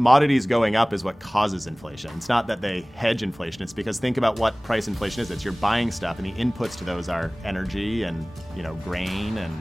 commodities going up is what causes inflation. It's not that they hedge inflation. It's because think about what price inflation is. It's you're buying stuff, and the inputs to those are energy and you know grain and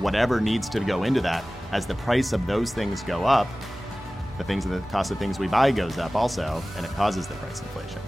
whatever needs to go into that. As the price of those things go up, the things the cost of things we buy goes up also, and it causes the price inflation.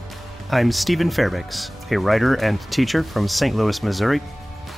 I'm Stephen Fairbanks, a writer and teacher from St. Louis, Missouri,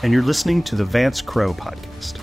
and you're listening to the Vance Crowe podcast.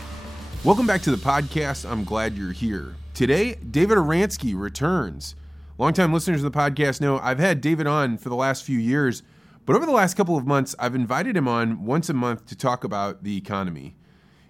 Welcome back to the podcast. I'm glad you're here. Today, David Oransky returns. Longtime listeners of the podcast know I've had David on for the last few years, but over the last couple of months, I've invited him on once a month to talk about the economy.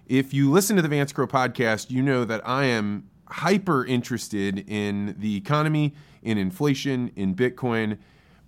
If you listen to the Vance Crowe podcast, you know that I am hyper interested in the economy, in inflation, in Bitcoin.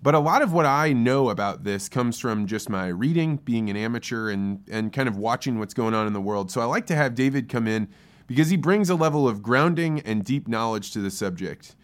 But a lot of what I know about this comes from just my reading, being an amateur, and, and kind of watching what's going on in the world. So I like to have David come in because he brings a level of grounding and deep knowledge to the subject.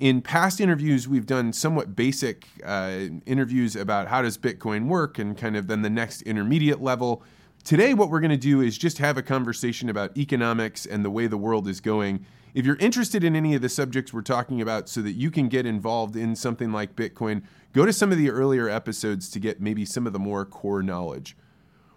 In past interviews, we've done somewhat basic uh, interviews about how does Bitcoin work and kind of then the next intermediate level. Today, what we're going to do is just have a conversation about economics and the way the world is going if you're interested in any of the subjects we're talking about so that you can get involved in something like Bitcoin, go to some of the earlier episodes to get maybe some of the more core knowledge.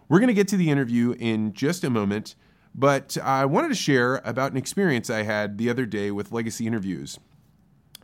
We're going to get to the interview in just a moment, but I wanted to share about an experience I had the other day with Legacy Interviews.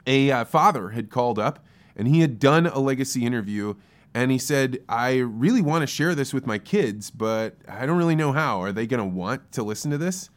A uh, father had called up and he had done a Legacy interview and he said, I really want to share this with my kids, but I don't really know how. Are they going to want to listen to this?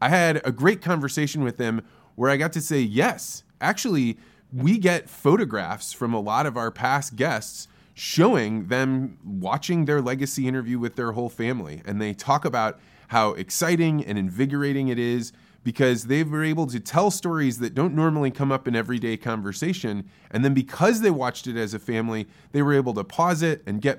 I had a great conversation with them where I got to say, yes, actually, we get photographs from a lot of our past guests showing them watching their legacy interview with their whole family. And they talk about how exciting and invigorating it is because they were able to tell stories that don't normally come up in everyday conversation. And then because they watched it as a family, they were able to pause it and get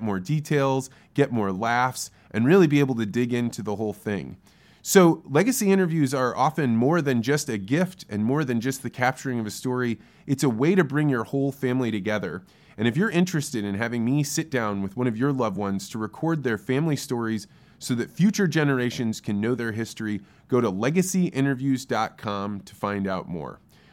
more details, get more laughs, and really be able to dig into the whole thing. So, legacy interviews are often more than just a gift and more than just the capturing of a story. It's a way to bring your whole family together. And if you're interested in having me sit down with one of your loved ones to record their family stories so that future generations can know their history, go to legacyinterviews.com to find out more.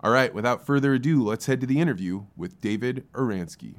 All right, without further ado, let's head to the interview with David Oransky.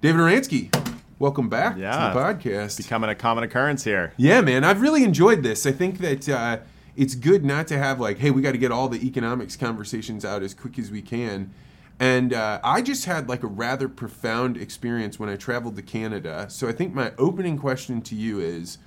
David Oransky, welcome back Yeah. to the podcast. Becoming a common occurrence here. Yeah, man, I've really enjoyed this. I think that uh, it's good not to have like, hey, we got to get all the economics conversations out as quick as we can. And uh, I just had like a rather profound experience when I traveled to Canada. So I think my opening question to you is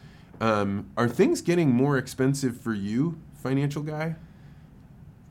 um, Are things getting more expensive for you, financial guy?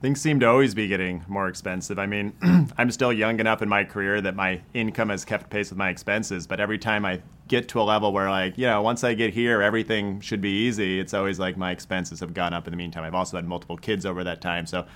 Things seem to always be getting more expensive. I mean, I'm still young enough in my career that my income has kept pace with my expenses, but every time I get to a level where, like, you know, once I get here, everything should be easy, it's always like my expenses have gone up in the meantime. I've also had multiple kids over that time. So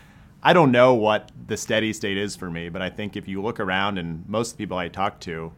I don't know what the steady state is for me, but I think if you look around and most people I talk to,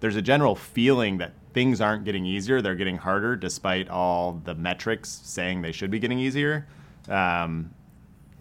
there's a general feeling that things aren't getting easier, they're getting harder despite all the metrics saying they should be getting easier. Um,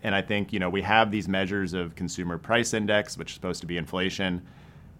and I think you know we have these measures of consumer price index, which is supposed to be inflation.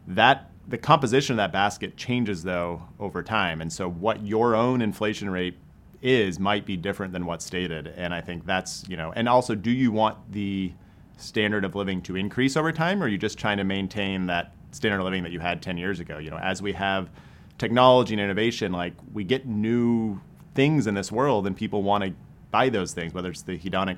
That the composition of that basket changes though over time, and so what your own inflation rate is might be different than what's stated. And I think that's you know, and also, do you want the standard of living to increase over time, or are you just trying to maintain that standard of living that you had 10 years ago? You know, as we have technology and innovation, like we get new things in this world, and people want to buy those things, whether it's the hedonic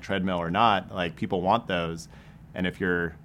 treadmill or not. Like people want those, and if your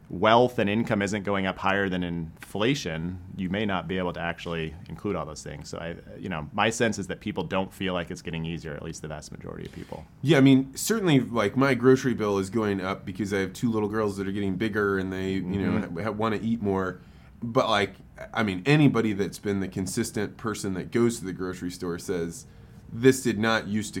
wealth and income isn't going up higher than inflation, you may not be able to actually include all those things. So I, you know, my sense is that people don't feel like it's getting easier. At least the vast majority of people. Yeah, I mean, certainly, like my grocery bill is going up because I have two little girls that are getting bigger and they, you know, mm-hmm. ha- want to eat more. But like, I mean, anybody that's been the consistent person that goes to the grocery store says this did not used to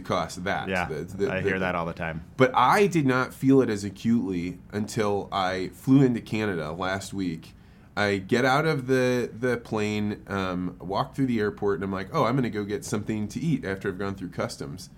cost that. Yeah, The- the- I the- hear that all the time. But I did not feel it as acutely until I flew into Canada last week. I get out of the the plane, um, walk through the airport, and I'm like, oh, I'm going to go get something to eat after I've gone through customs.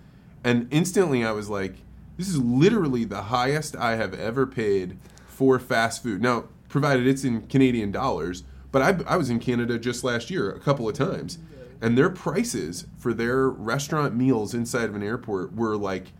And instantly, I was like, this is literally the highest I have ever paid for fast food. Now, provided it's in Canadian dollars, but I, I was in Canada just last year a couple of times, and their prices for their restaurant meals inside of an airport were like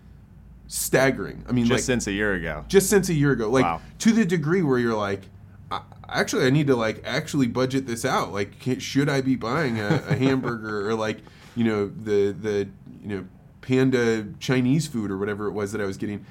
staggering. I mean, Just like since a year ago. just since a year ago, like Wow. to the degree where you're like, I, actually, I need to like actually budget this out. Like, can, should I be buying a, a hamburger or like you know the the you know panda Chinese food or whatever it was that I was getting?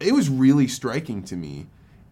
It was really striking to me,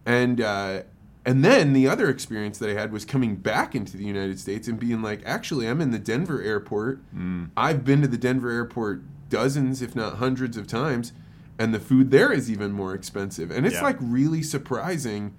and uh, and then the other experience that I had was coming back into the United States and being like, actually, I'm in the Denver airport. Mm. I've been to the Denver airport dozens, if not hundreds of times, and the food there is even more expensive. And it's Yeah. like really surprising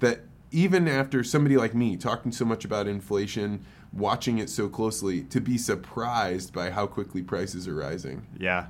that even after somebody like me talking so much about inflation, watching it so closely, to be surprised by how quickly prices are rising. Yeah.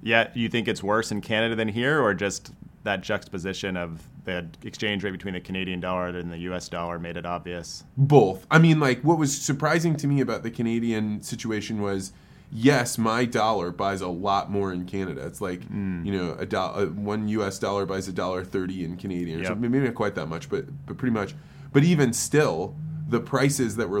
Yeah. You think it's worse in Canada than here, or just that juxtaposition of the exchange rate between the Canadian dollar and the US dollar made it obvious? Both. I mean, like, what was surprising to me about the Canadian situation was, yes, my dollar buys a lot more in Canada. It's like, mm. you know, a dollar, one U.S. dollar buys a dollar thirty in Canadian. Yep. something. maybe not quite that much, but but pretty much. But even still, the prices that were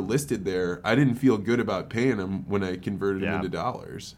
listed there, I didn't feel good about paying them when I converted them into dollars.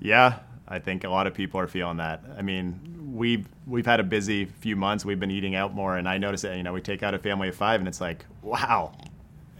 Yeah, I think a lot of people are feeling that. I mean, we've we've had a busy few months. We've been eating out more, and I notice that you know we take out a family of five, and it's like wow,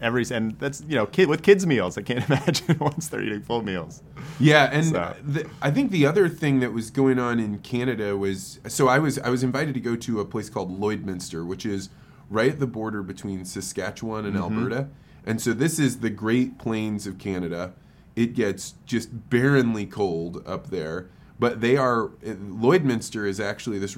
every and that's you know kid with kids meals. I can't imagine once they're eating full meals. Yeah, and So- the, I think the other thing that was going on in Canada was so I was I was invited to go to a place called Lloydminster, which is right at the border between Saskatchewan and mm-hmm. Alberta, and so this is the Great Plains of Canada. It gets just barrenly cold up there, but they are Lloydminster is actually this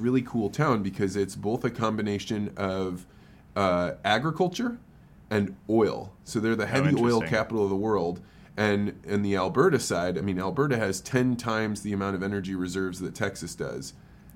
really cool town because it's both a combination of uh, agriculture and oil. So they're the heavy oil capital of the world. And in the Alberta side, I mean, Alberta has 10 times the amount of energy reserves that Texas does.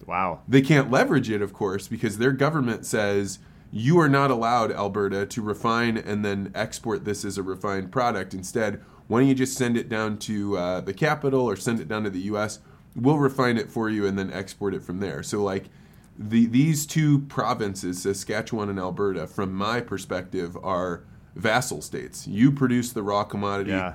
Wow. They can't leverage it, of course, because their government says you are not allowed, Alberta, to refine and then export this as a refined product. Instead, why don't you just send it down to uh, the capital or send it down to the U.S.? We'll refine it for you and then export it from there. So, like, the, these two provinces, Saskatchewan and Alberta, from my perspective, are vassal states. You produce the raw commodity, Yeah.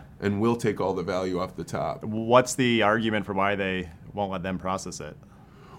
and we'll take all the value off the top. What's the argument for why they won't let them process it?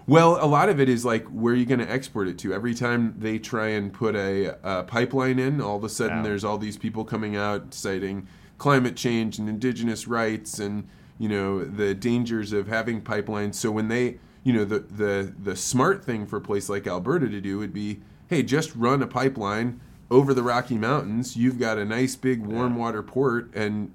Well, a lot of it is like where are you going to export it to? Every time they try and put a, a pipeline in, all of a sudden Yeah. there's all these people coming out citing climate change and indigenous rights and you know the dangers of having pipelines. So when they, you know, the the the smart thing for a place like Alberta to do would be, hey, just run a pipeline over the Rocky Mountains. You've got a nice big warm water port and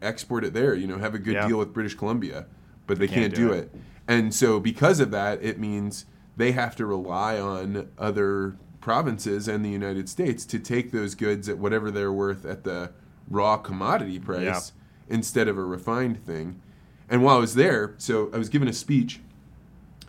export it there. You know, have a good Yeah. deal with British Columbia, but they Can't can't, do do it. it. And so, because of that, it means they have to rely on other provinces and the United States to take those goods at whatever they're worth at the raw commodity price instead of a refined thing. And while I was there, so I was given a speech,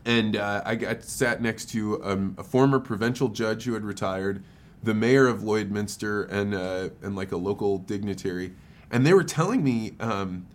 and uh, I got sat next to um, a former provincial judge who had retired, the mayor of Lloydminster, and uh, and like a local dignitary, and they were telling me. Um,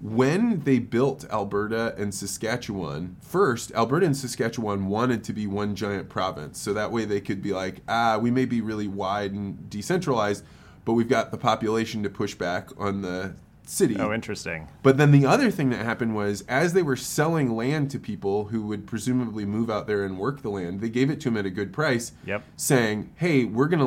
when they built Alberta and Saskatchewan, first, Alberta and Saskatchewan wanted to be one giant province. So that way they could be like, ah, we may be really wide and decentralized, but we've got the population to push back on the city. Oh, interesting. But then the other thing that happened was as they were selling land to people who would presumably move out there and work the land, they gave it to them at a good price, Yep. saying, hey, we're going to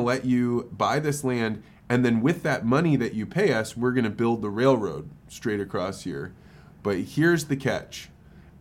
let you buy this land. And then with that money that you pay us, we're going to build the railroad straight across here. But here's the catch.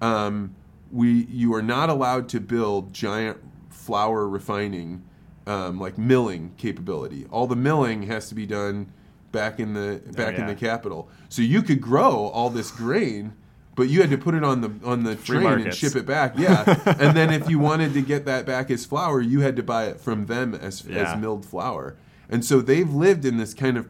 Um, we, you are not allowed to build giant flour refining, um, like milling capability. All the milling has to be done back in the oh, back in yeah. the capital. So you could grow all this grain, but you had to put it on the on the Free train and ship it back. Yeah, and then if you wanted to get that back as flour, you had to buy it from them as Yeah. as milled flour. And so they've lived in this kind of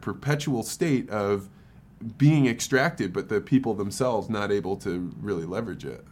perpetual state of being extracted, but the people themselves not able to really leverage it.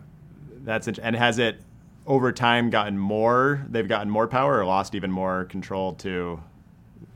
That's int- and has it over time gotten more? They've gotten more power or lost even more control to.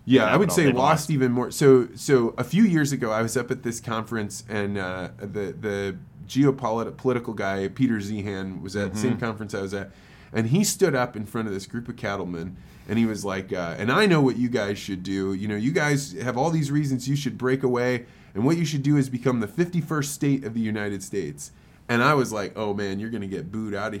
Yeah, I would say lost even more. So, so a few years ago, I was up at this conference, and uh, the the geopolitical guy Peter Zeihan was at Mm-hmm. same conference I was at, and he stood up in front of this group of cattlemen, and he was like, uh, "And I know what you guys should do. You know, you guys have all these reasons you should break away, and what you should do is become the 51st state of the United States." And I was like, "Oh man, you're gonna get booed out of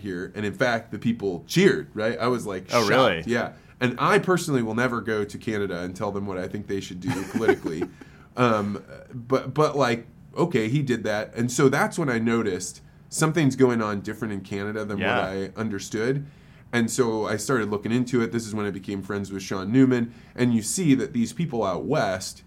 here." And in fact, the people cheered. Right? I was like, Oh, shocked. really? Yeah. And I personally will never go to Canada and tell them what I think they should do politically. um, but but like, okay, he did that, and so that's when I noticed something's going on different in Canada than Yeah. what I understood. And so I started looking into it. This is when I became friends with Sean Newman. And you see that these people out west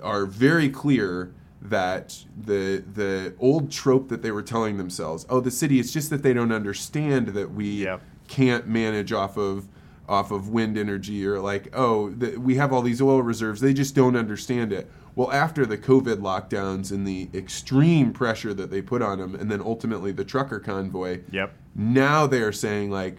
are very clear that the the old trope that they were telling themselves, oh, the city, it's just that they don't understand that we Yep. can't manage off of off of wind energy or like, oh, the, we have all these oil reserves. They just don't understand it. Well, after the COVID lockdowns and the extreme pressure that they put on them, and then ultimately the trucker convoy, Yep. now they are saying like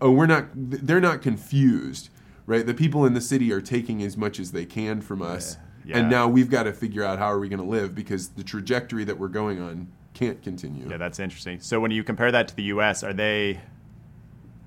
oh we're not they're not confused right the people in the city are taking as much as they can from us Yeah. and now we've got to figure out how are we going to live because the trajectory that we're going on can't continue Yeah, that's interesting. So when you compare that to the U.S., are they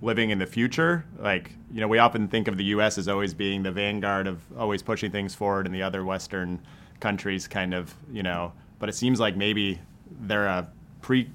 living in the future? Like, you know, we often think of the U.S. as always being the vanguard of always pushing things forward, and the other Western countries kind of, you know. But it seems like maybe they're a pre,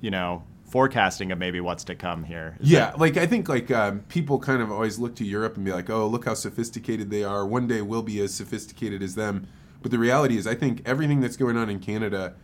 you know, forecasting of maybe what's to come here. Is yeah like i think like um, people kind of always look to europe and be like oh look how sophisticated they are one day we'll be as sophisticated as them but the reality is i think everything that's going on in canada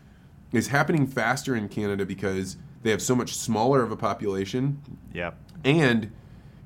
is happening faster in canada because they have so much smaller of a population Yeah. And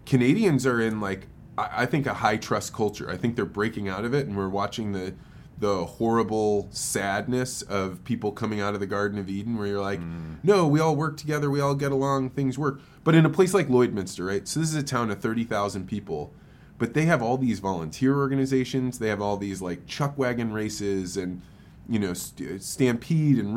Canadians are in like I I think a high trust culture. I think they're breaking out of it, and we're watching the the horrible sadness of people coming out of the Garden of Eden, where you're like, mm. no, we all work together, we all get along, things work. But in a place like Lloydminster, right? So this is a town of thirty thousand people, but they have all these volunteer organizations. They have all these like chuck wagon races and you know st- stampede and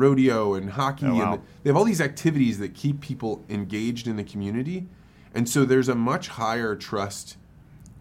rodeo and hockey Oh, wow. and they have all these activities that keep people engaged in the community and so there's a much higher trust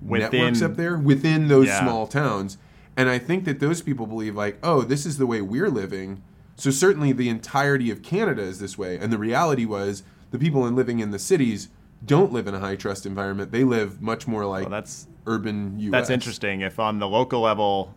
networks up there within those Yeah. small towns and i think that those people believe like oh this is the way we're living so certainly the entirety of canada is this way and the reality was the people in living in the cities don't live in a high trust environment they live much more like Well, that's urban US. That's interesting. If on the local level,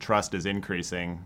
trust is increasing,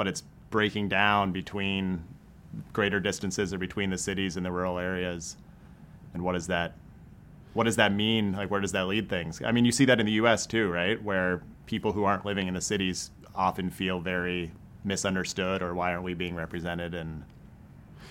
but it's breaking down between greater distances or between the cities and the rural areas, and what does that, what does that mean? Like, where does that lead things? I mean, you see that in the U.S. too, right? Where people who aren't living in the cities often feel very misunderstood, or why aren't we being represented? And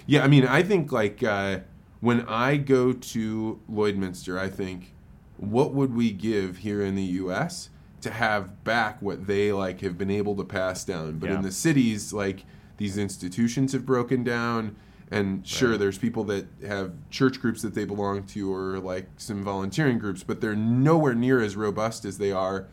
Yeah, I mean, I think like uh, when I go to Lloydminster, I think, what would we give here in the U.S. to have back what they like have been able to pass down? But Yeah. in the cities, like these institutions have broken down, and sure, Right. there's people that have church groups that they belong to, or like some volunteering groups, but they're nowhere near as robust as they are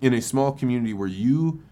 in a small community where you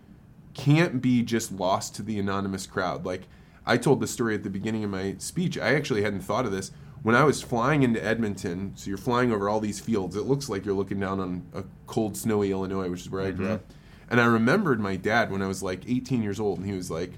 can't be just lost to the anonymous crowd. Like I told the story at the beginning of my speech. I actually hadn't thought of this. When I was flying into Edmonton, so you're flying over all these fields, it looks like you're looking down on a cold, snowy Illinois, which is where I grew up. Mm-hmm. And I remembered my dad when I was like 18 years old, and he was like,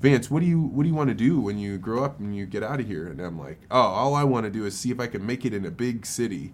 "Vance, what do you what do you want to do when you grow up and you get out of here?" And I'm like, "Oh, all I want to do is see if I can make it in a big city."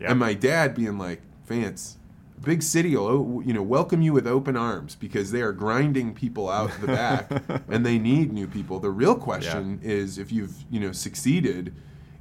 Yeah. And my dad being like, "Vance, big city will you know welcome you with open arms because they are grinding people out the back and they need new people. The real question is if you've you know succeeded,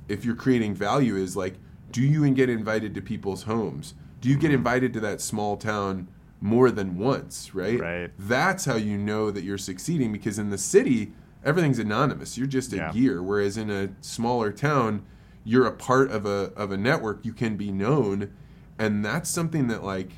if you're creating value, is like, do you even get invited to people's homes? Do you get mm-hmm. invited to that small town more than once? Right. Right. That's how you know that you're succeeding because in the city everything's anonymous. You're just a Yeah. gear, whereas in a smaller town you're a part of a of a network. You can be known, and that's something that like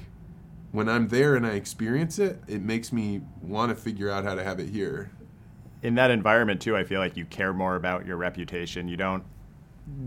when I'm there and I experience it, it makes me want to figure out how to have it here. in that environment too, I feel like you care more about your reputation. You don't.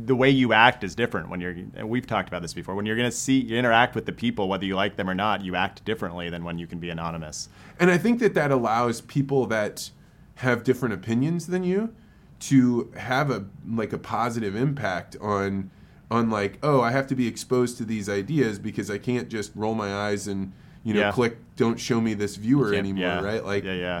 The way you act is different when you're. And we've talked about this before. When you're going to see, you interact with the people, whether you like them or not. You act differently than when you can be anonymous. And I think that that allows people that have different opinions than you to have a like a positive impact on on like oh I have to be exposed to these ideas because I can't just roll my eyes and you know Yeah. click don't show me this viewer anymore yeah. right like Yeah,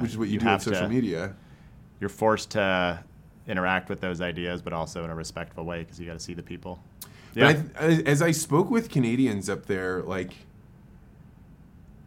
which is what you, You do on social to- media You're forced to interact with those ideas, but also in a respectful way because you got to see the people. Yeah, I, as I spoke with Canadians up there, like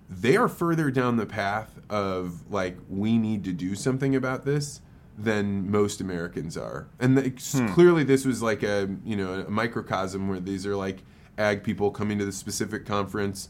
they are further down the path of like we need to do something about this than most Americans are. And the, Hmm. clearly, this was like a you know a microcosm where these are like ag people coming to the specific conference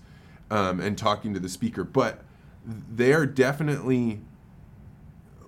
um, and talking to the speaker, but they are definitely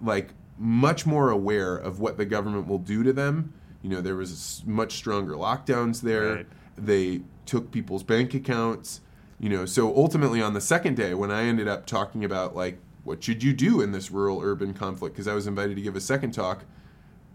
like much more aware of what the government will do to them. You know, there was much stronger lockdowns there. Right. They took people's bank accounts. You know, so ultimately on the second day, when I ended up talking about like what should you do in this rural urban conflict, because I was invited to give a second talk,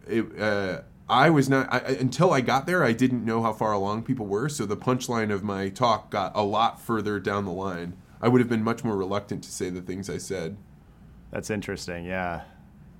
it, uh, I was not I, I- until I got there. I didn't know how far along people were, so the punchline of my talk got a lot further down the line. I would have been much more reluctant to say the things I said. That's interesting. Yeah.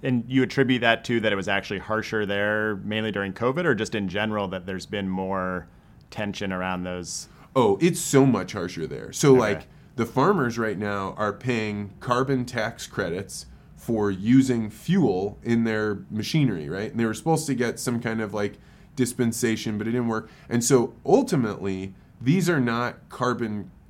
And you attribute that to that it was actually harsher there, mainly during COVID, or just in general that there's been more tension around those. Oh, it's so much harsher there. So Okay. like the farmers right now are paying carbon tax credits for using fuel in their machinery, right? And they were supposed to get some kind of like dispensation, but it didn't work. And so ultimately, these are not carbon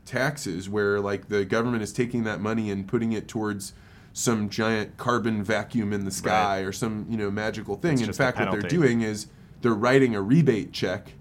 taxes where like the government is taking that money and putting it towards some giant carbon vacuum in the sky Right. or some, you know, magical thing. It's in fact, what they're doing is they're writing a rebate check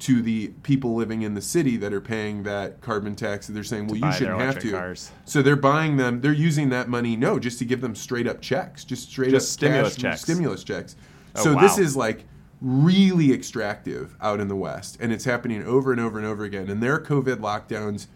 to the people living in the city that are paying that carbon tax. They're saying, well, you shouldn't have to. cars. So they're buying them. They're using that money, no, just to give them straight up checks, just straight Just up stimulus checks. Stimulus checks. Oh, so this is like really extractive out in the West, and it's happening over and over and over again. And their COVID lockdowns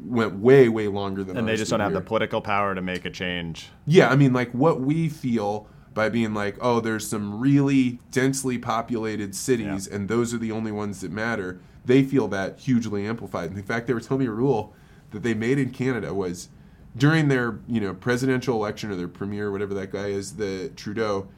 went way, way longer than. And they just don't have the political power to make a change. Yeah, I mean, like what we feel by being like, oh, there's some really densely populated cities, Yeah. and those are the only ones that matter. They feel that hugely amplified. In fact, they were telling me a rule that they made in Canada was during their you know presidential election or their premier, whatever that guy is, the Trudeau.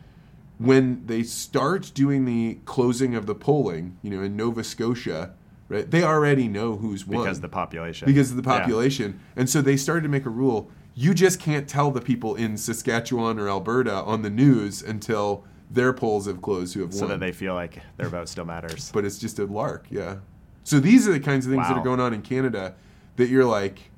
When they start doing the closing of the polling, you know, in Nova Scotia, right? They already know who's won Because of the population. because of the Yeah. population. And so they started to make a rule. You just can't tell the people in Saskatchewan or Alberta on the news until their polls have closed who have So won. So that they feel like their vote still matters. but it's just a lark, yeah. So these are the kinds of things that are going on in Canada that you're like,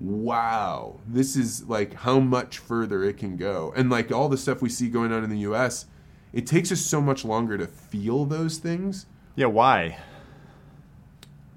wow, this is like how much further it can go. And like all the stuff we see going on in the US, it takes us so much longer to feel those things. Yeah, why?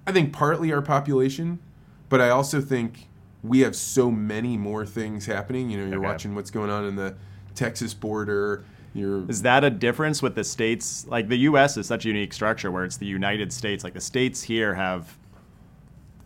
I think partly our population, but I also think we have so many more things happening. You know, you're Okay. watching what's going on in the Texas border. You're Is that a difference with the states? Like the U.S. is such a unique structure where it's the United States. Like the states here have,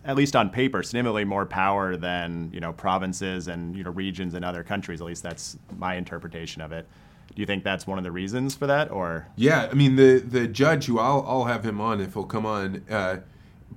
at least on paper, significantly more power than you know provinces and you know regions in other countries. At least that's my interpretation of it. Do you think that's one of the reasons for that, or yeah. I mean, the the judge who I'll I'll have him on if he'll come on uh,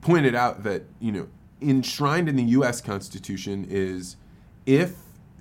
pointed out that you know enshrined in the U.S. Constitution is if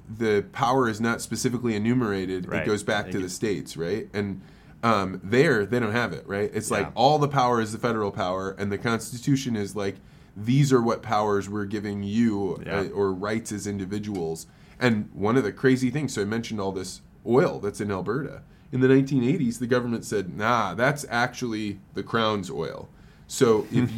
the power is not specifically enumerated, Right. it goes back to the states, right? And um, there they don't have it, right? It's like all the power is the federal power, and the Constitution is like these are what powers we're giving you Yeah. uh, or rights as individuals. And one of the crazy things, so I mentioned all this oil that's in Alberta. In the 1980s, the government said, nah, that's actually the crown's oil. So if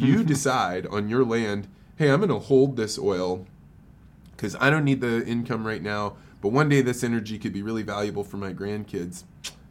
you decide on your land, hey, I'm going to hold this oil because I don't need the income right now, but one day this energy could be really valuable for my grandkids.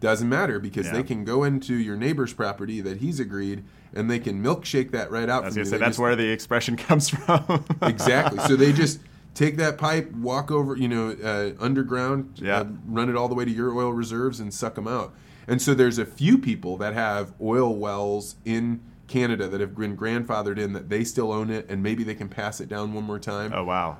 Doesn't matter because Yeah. they can go into your neighbor's property that he's agreed and they can milkshake that right out I was going to say They that's just- where the expression comes from. exactly. So they just take that pipe, walk over, you know, uh, underground, Yeah. uh, run it all the way to your oil reserves, and suck them out. And so there's a few people that have oil wells in Canada that have been grandfathered in that they still own it, and maybe they can pass it down one more time. oh wow.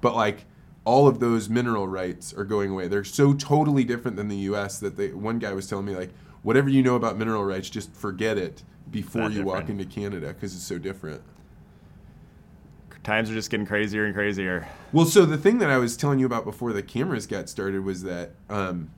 But like all of those mineral rights are going away. They're so totally different than the U.S. that they. One guy was telling me like, whatever you know about mineral rights, just forget it before you walk into Canada because it's so different. Times are just getting crazier and crazier. Well, so the thing that I was telling you about before the cameras got started was that, um,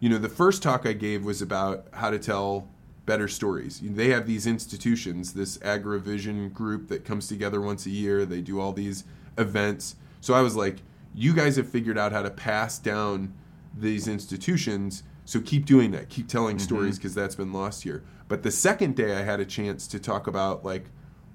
you know, the first talk I gave was about how to tell better stories. They have these institutions, this AgriVision group that comes together once a year. They do all these events. So I was like, you guys have figured out how to pass down these institutions. So keep doing that. Keep telling stories because that's been lost here. But the second day, I had a chance to talk about like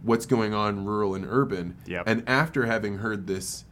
what's going on rural and urban. Yep. And after having heard this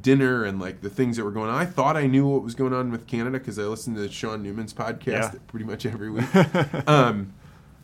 dinner and like the things that were going on. I thought I knew what was going on with Canada because I listened to Sean Newman's podcast Yeah. pretty much every week. um,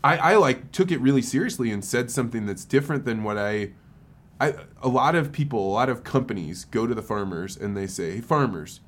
I, I like took it really seriously and said something that's different than what I. I a lot of people, a lot of companies go to the farmers and they say, "Hey, farmers,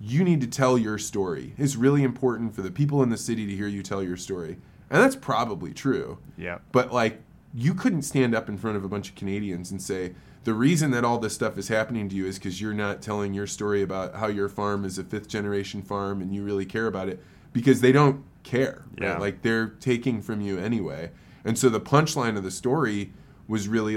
you need to tell your story. It's really important for the people in the city to hear you tell your story." And that's probably true. Yeah. But like, you couldn't stand up in front of a bunch of Canadians and say the reason that all this stuff is happening to you is because you're not telling your story about how your farm is a fifth generation farm and you really care about it because they don't care. right? Yeah. Like they're taking from you anyway. And so the punchline of the story was really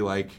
like,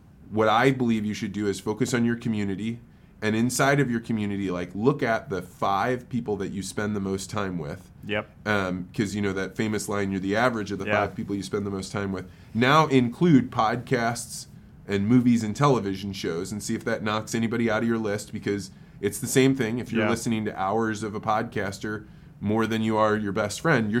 what I believe you should do is focus on your community and inside of your community, like look at the five people that you spend the most time with Yep. Um, because you know that famous line you're the average of the Yeah. five people you spend the most time with now include podcasts and movies and television shows and see if that knocks anybody out of your list because it's the same thing if you're Yeah. listening to hours of a podcaster more than you are your best friend you're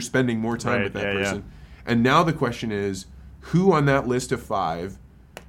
spending more time Right, with that yeah, yeah. person and now the question is who on that list of five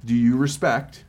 do you respect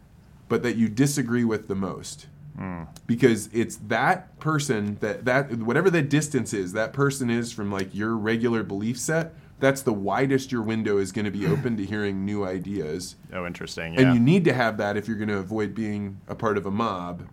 but that you disagree with the most hmm. because it's that person that that whatever the distance is that person is from like your regular belief set that's the widest your window is going to be open to hearing new ideas Oh, interesting. Yeah. and you need to have that if you're going to avoid being a part of a mob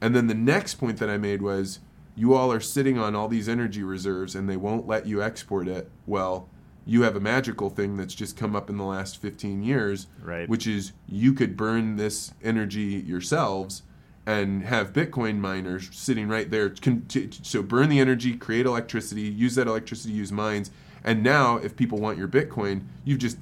and then the next point that i made was you all are sitting on all these energy reserves and they won't let you export it. Well you have a magical thing that's just come up in the last 15 years Right. which is you could burn this energy yourselves and have bitcoin miners sitting right there. Con- t- t- so burn the energy create electricity use that electricity use mines. And now if people want your bitcoin you've just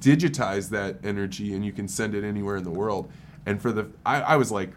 digitized that energy and you can send it anywhere in the world. And for the i, I was like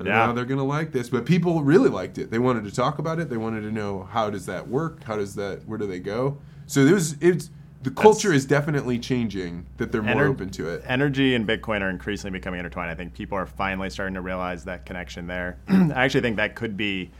I don't know how they're oh, going to like this. But people really liked it. They wanted to talk about it. They wanted to know how does that work? How does that where do they go? So was it's the culture is definitely changing that they're more Ener- open to it. Energy and Bitcoin are increasingly becoming intertwined. I think people are finally starting to realize that connection there. I actually think that could be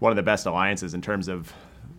one of the best alliances in terms of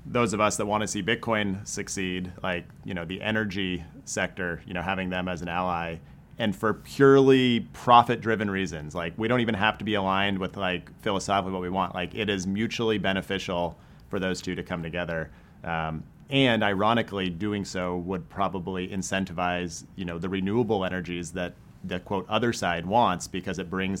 those of us that want to see Bitcoin succeed, like, you know, the energy sector, you know, having them as an ally. And for purely profit driven reasons, like we don't even have to be aligned with like philosophically what we want. Like it is mutually beneficial for those two to come together. Um, and ironically, doing so would probably incentivize, you know, the renewable energies that the quote other side wants because it brings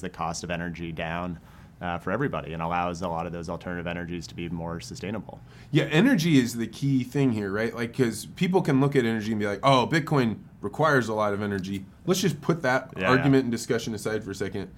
the cost of energy down uh, for everybody and allows a lot of those alternative energies to be more sustainable. Yeah, energy is the key thing here, right? Like, because people can look at energy and be like, "Oh, Bitcoin requires a lot of energy." Let's just put that Yeah. argument and discussion aside for a second.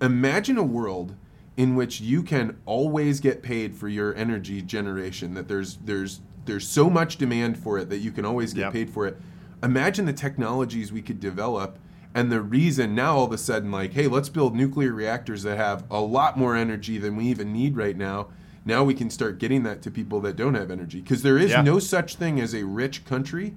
Imagine a world in which you can always get paid for your energy generation. That there's there's there's so much demand for it that you can always get Yep. paid for it. Imagine the technologies we could develop and the reason now all of a sudden like hey let's build nuclear reactors that have a lot more energy than we even need right now now we can start getting that to people that don't have energy because there is Yeah. no such thing as a rich country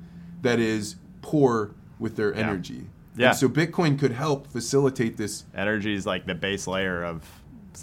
that is poor with their energy Yeah. and so bitcoin could help facilitate this Energy is like the base layer of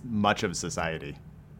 much of society.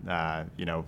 Uh, you know,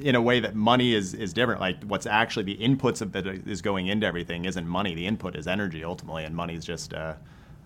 in a way that money is, is different. Like what's actually the inputs of that is going into everything isn't money. The input is energy ultimately, and money is just a,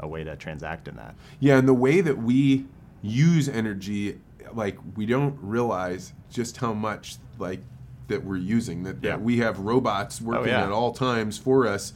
a way to transact in that. Yeah, and the way that we use energy, like we don't realize just how much like that we're using. That, Yeah. that we have robots working yeah. at all times for us,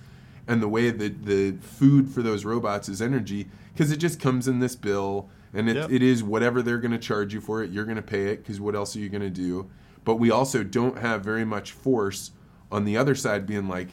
and the way that the food for those robots is energy because it just comes in this bill, and it, Yep. it is whatever they're going to charge you for it. You're going to pay it because what else are you going to do? But we also don't have very much force on the other side being like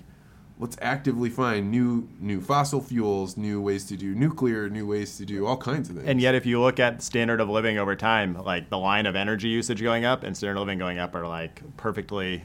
let's actively find new new fossil fuels, new ways to do nuclear, new ways to do all kinds of things. And yet, if you look at standard of living over time, like the line of energy usage going up and standard of living going up are like perfectly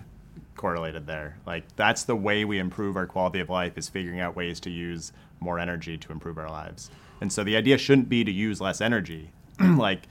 correlated there. Like that's the way we improve our quality of life is figuring out ways to use more energy to improve our lives. And so the idea shouldn't be to use less energy. like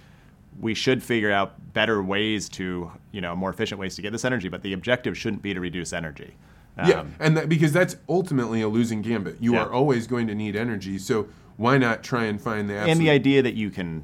we should figure out better ways to, you know, more efficient ways to get this energy, but the objective shouldn't be to reduce energy. yeah, Um, and that, because that's ultimately a losing gambit. You Yeah. are always going to need energy, so why not try and find the absolute and the idea that you can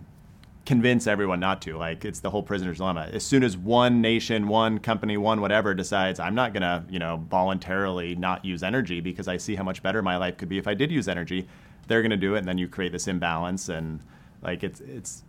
convince everyone not to like it's the whole prisoner's dilemma as soon as one nation one company one whatever decides i'm not going to you know voluntarily not use energy because i see how much better my life could be if i did use energy they're going to do it and then you create this imbalance and like it's it's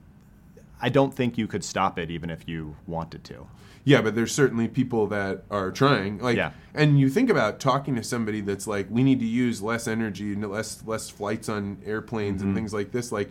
I don't think you could stop it even if you wanted to. Yeah, but there's certainly people that are trying. Like, Yeah. and you think about talking to somebody that's like, we need to use less energy, and less less flights on airplanes Mm-hmm. and things like this. Like,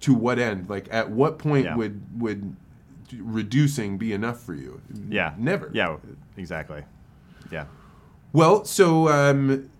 to what end? Like, at what point Yeah. would would reducing be enough for you? Yeah. never. Yeah, exactly. Yeah. Well, so um,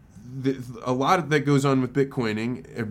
the, a lot that goes on with Bitcoining, uh,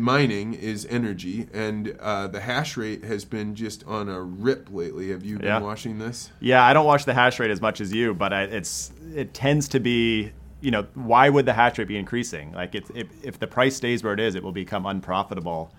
mining is energy, and uh, the hash rate has been just on a rip lately. Have you been Yeah. watching this? Yeah, I don't watch the hash rate as much as you, but I, it's it tends to be. You know, why would the hash rate be increasing? Like, it's, if if the price stays where it is, it will become unprofitable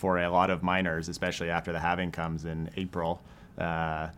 for a lot of miners, especially after the halving comes in April. Uh,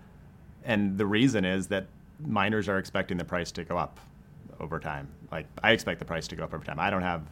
and the reason is that miners are expecting the price to go up over time. Like, I expect the price to go up over time. I don't have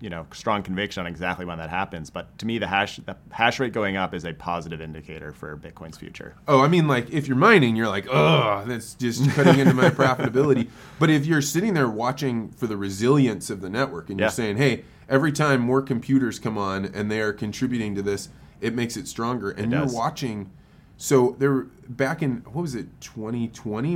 you know strong conviction on exactly when that happens, but to me, the hash the hash rate going up is a positive indicator for Bitcoin's future. Oh, I mean, like if you're mining, you're like, oh, that's just cutting into my profitability. But if you're sitting there watching for the resilience of the network and you're saying, hey, every time more computers come on and they are contributing to this, it makes it stronger. And you're does. watching. So there, back in what was it, 2020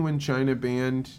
when China banned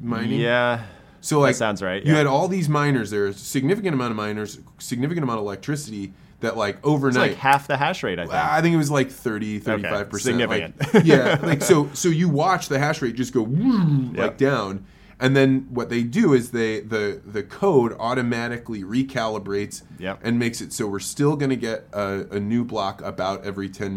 mining? Yeah. So like sounds right, You yeah. had all these miners. There's a significant amount of miners, significant amount of electricity that like It's overnight. like half the hash rate, I think. I think it was like 30, 35 percent. significant. Like, yeah, like so. So you watch the hash rate just go woo, like Yep. down, and then what they do is they the the code automatically recalibrates Yep. and makes it so we're still going to get a, a new block about every ten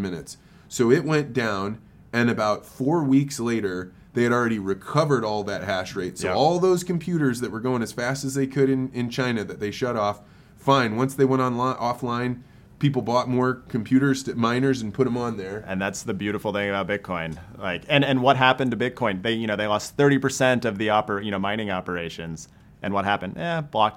minutes. So it went down, and about four weeks later. They had already recovered all that hash rate. So Yep. all those computers that were going as fast as they could in, in China that they shut off, fine. Once they went online offline, people bought more computers, to, miners, and put them on there. and that's the beautiful thing about Bitcoin. Like, and, and what happened to Bitcoin? They, you know, they lost 30% of the oper, you know, mining operations. And what happened? Eh, block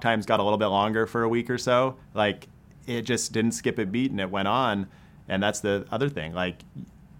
times got a little bit longer for a week or so. Like, it just didn't skip a beat and it went on. And that's the other thing. Like,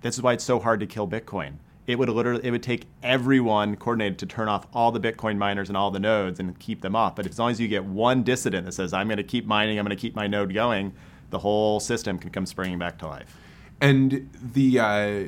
this is why it's so hard to kill Bitcoin. It would literally, it would take everyone coordinated to turn off all the Bitcoin miners and all the nodes and keep them off. But as long as you get one dissident that says, I'm going to keep mining, I'm going to keep my node going, the whole system can come springing back to life. And the uh,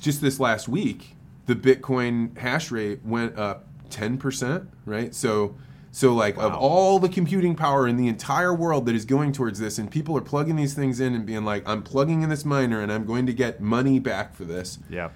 just this last week, the Bitcoin hash rate went up ten percent. Right, so so like of all the computing power in the entire world that is going towards this, and people are plugging these things in and being like, I'm plugging in this miner and I'm going to get money back for this. Yeah.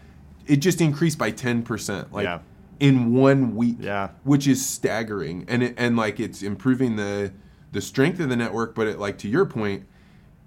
It just increased by ten percent. Like. Yeah. In one week, Yeah. which is staggering, and it, and like it's improving the the strength of the network. But it, like to your point,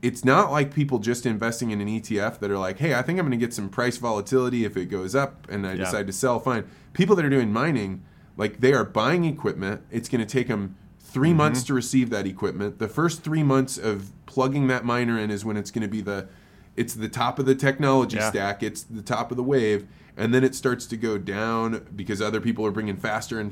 it's not like people just investing in an ETF that are like, hey, I think I'm going to get some price volatility if it goes up and I Yeah. decide to sell, fine. People that are doing mining, like they are buying equipment. It's going to take them 3 Mm-hmm. months to receive that equipment. The first three months of plugging that miner in is when it's going to be the it's the top of the technology Yeah. stack. It's the top of the wave, and then it starts to go down because other people are bringing faster and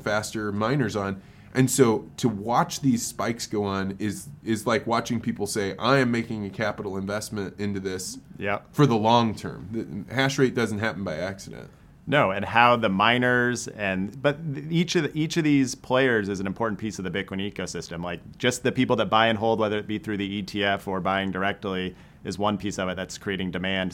faster miners on. And so to watch these spikes go on is is like watching people say, "I am making a capital investment into this Yeah. for the long term." The hash rate doesn't happen by accident. No, and how the miners and but each of the, each of these players is an important piece of the Bitcoin ecosystem. Like just the people that buy and hold, whether it be through the ETF or buying directly, is one piece of it that's creating demand,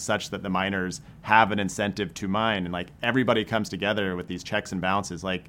such that the miners have an incentive to mine, and like everybody comes together with these checks and balances. Like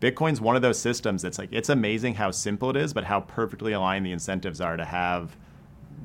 Bitcoin's one of those systems that's like it's amazing how simple it is, but how perfectly aligned the incentives are to have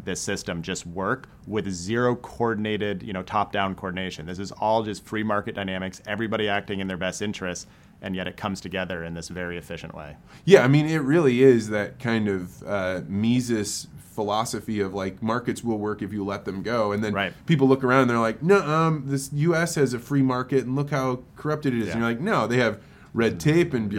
this system just work with zero coordinated, you know, top-down coordination. This is all just free market dynamics, everybody acting in their best interests, and yet it comes together in this very efficient way. Yeah, I mean, it really is that kind of uh, Mises philosophy of like markets will work if you let them go, and then Right. people look around and they're like, no, um, this U.S. has a free market, and look how corrupted it is. Yeah. And you're like, no, they have red tape and Yeah.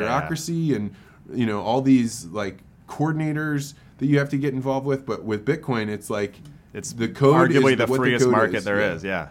bureaucracy, and you know all these like coordinators that you have to get involved with. But with Bitcoin, it's like It's the code arguably is the what freest code market is. there Yeah. is. Yeah.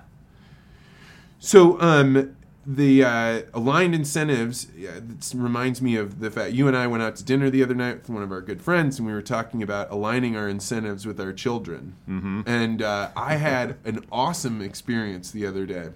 So, um, the uh, aligned incentives yeah, it reminds me of the fact you and I went out to dinner the other night with one of our good friends, and we were talking about aligning our incentives with our children. Mm-hmm. And uh, I had an awesome experience the other day.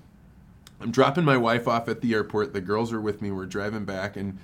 I'm dropping my wife off at the airport. The girls are with me. We're driving back, and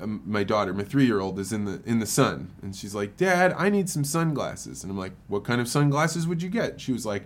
um, my daughter, my three year old, is in the in the sun, and she's like, "Dad, I need some sunglasses." And I'm like, "What kind of sunglasses would you get?" She was like,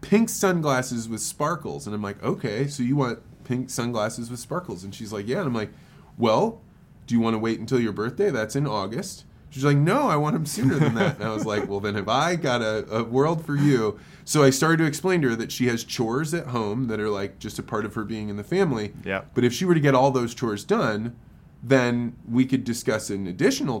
pink sunglasses with sparkles. And I'm like, okay, so you want pink sunglasses with sparkles? And she's like, yeah. And I'm like, well, do you want to wait until your birthday? That's in August. She's like, no, I want him sooner than that. And I was like, well, then have I got a, a world for you? So I started to explain to her that she has chores at home that are like just a part of her being in the family. Yeah. But if she were to get all those chores done, then we could discuss an additional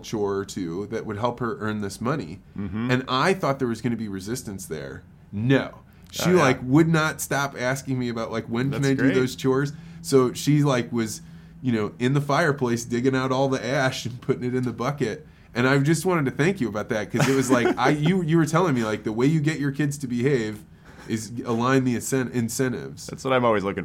chore or two that would help her earn this money. Mm-hmm. And I thought there was going to be resistance there. No. She Oh, yeah. like would not stop asking me about like when can I great. do those chores. So she like was, you know, in the fireplace digging out all the ash and putting it in the bucket. And I just wanted to thank you about that because it was like I you you were telling me like the way you get your kids to behave is align the incen- incentives. That's what I'm always looking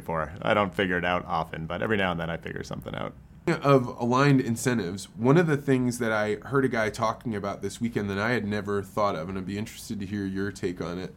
for. I don't figure it out often, but every now and then I figure something out. of aligned incentives, one of the things that I heard a guy talking about this weekend that I had never thought of, and I'd be interested to hear your take on it.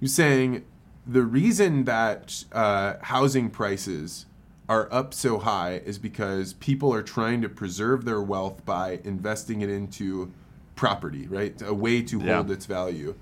He was saying the reason that uh, housing prices are up so high is because people are trying to preserve their wealth by investing it into property, right? A way to Yeah. hold its value.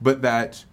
But that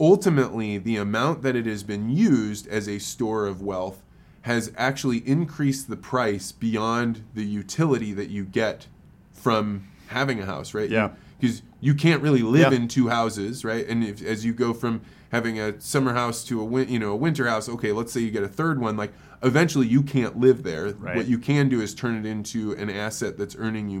ultimately the amount that it has been used as a store of wealth has actually increased the price beyond the utility that you get from having a house, right? Yeah. Because you can't really live Yeah. in two houses, right? And if, as you go from having a summer house to a win- you know a winter house, okay, let's say you get a third one, like eventually you can't live there. Right. What you can do is turn it into an asset that's earning you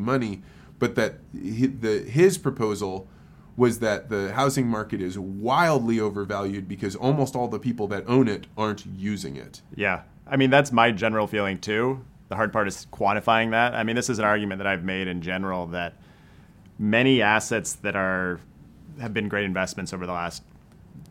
money. But that the his proposal was that the housing market is wildly overvalued because almost all the people that own it aren't using it. Yeah. I mean, that's my general feeling too. The hard part is quantifying that. I mean, this is an argument that I've made in general that many assets that are have been great investments over the last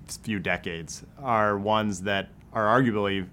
few decades are ones that are arguably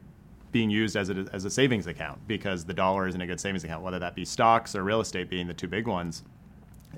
being used as a, as a savings account because the dollar isn't a good savings account, whether that be stocks or real estate being the two big ones.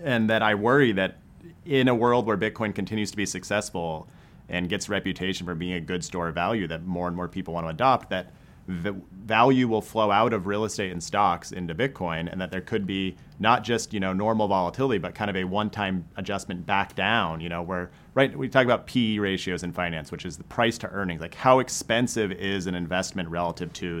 And that I worry that in a world where Bitcoin continues to be successful and gets reputation for being a good store of value that more and more people want to adopt, that the value will flow out of real estate and stocks into Bitcoin, and that there could be not just you know normal volatility, but kind of a one-time adjustment back down. You know, where right we talk about PE ratios in finance, which is the price to earnings, like how expensive is an investment relative to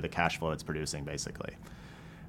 the cash flow it's producing, basically.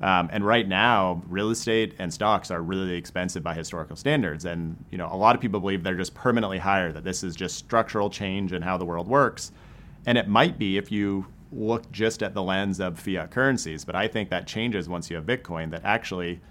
Um, and right now, real estate and stocks are really expensive by historical standards. And you know, a lot of people believe they're just permanently higher. That this is just structural change in how the world works. And it might be if you look just at the lens of fiat currencies. But I think that changes once you have Bitcoin. That actually,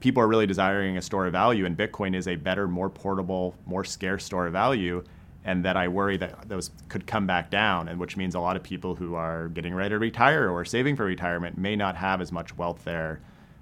people are really desiring a store of value, and Bitcoin is a better, more portable, more scarce store of value. And that I worry that those could come back down, and which means a lot of people who are getting ready to retire or saving for retirement may not have as much wealth there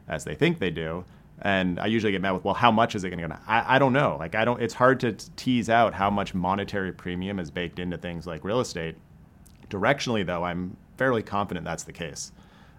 as they think they do. And I usually get met with, well, how much is it going to? I, I don't know. Like I don't. It's hard to tease out how much monetary premium is baked into things like real estate. Directionally, though, I'm fairly confident that's the case.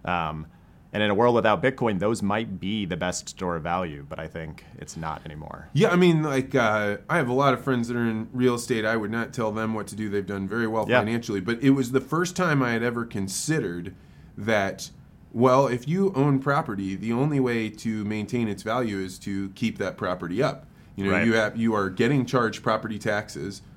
Um, and in a world without Bitcoin, those might be the best store of value, but I think it's not anymore. Yeah, I mean, like uh, I have a lot of friends that are in real estate. I would not tell them what to do. They've done very well Yeah. financially, but it was the first time I had ever considered that. Well, if you own property, the only way to maintain its value is to keep that property up. You know, Right. you have you are getting charged property taxes,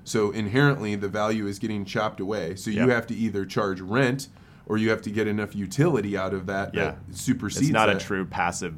so inherently the value is getting chopped away. So you Yep. have to either charge rent or you have to get enough utility out of that Yeah. that supersedes It's not a that. true passive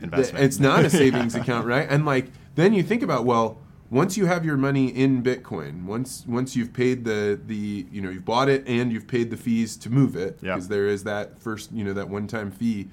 investment. It's not a savings account, right? And like then you think about well, once you have your money in Bitcoin, once once you've paid the the you know you've bought it and you've paid the fees to move it because there is that first you know that one time fee.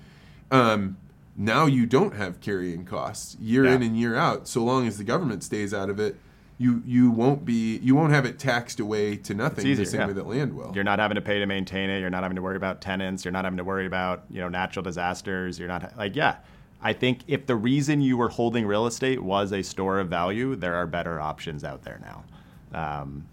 Um, now you don't have carrying costs year Yeah. in and year out. So long as the government stays out of it, you you won't be you won't have it taxed away to nothing the same yeah. way that land will. You're not having to pay to maintain it. You're not having to worry about tenants. You're not having to worry about you know natural disasters. You're not like yeah. I think if the reason you were holding real estate was a store of value, there are better options out there now. Um,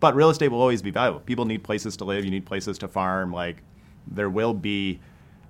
but real estate will always be valuable. People need places to live. You need places to farm. Like there will be.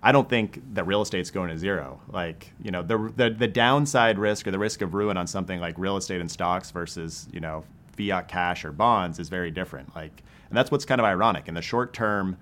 I don't think that real estate's going to zero. Like you know the the the downside risk or the risk of ruin on something like real estate and stocks versus you know fiat cash or bonds is very different. Like and that's what's kind of ironic in the short term.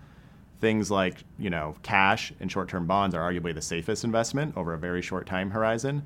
Things like you know cash and short term bonds are arguably the safest investment over a very short time horizon.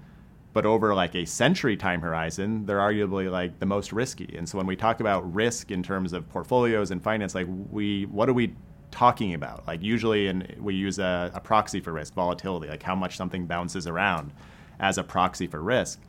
but over like a century time horizon, they're arguably like the most risky. And so when we talk about risk in terms of portfolios and finance, like we, what do we talking about? Like usually, and we use a, a proxy for risk, volatility, like how much something bounces around as a proxy for risk.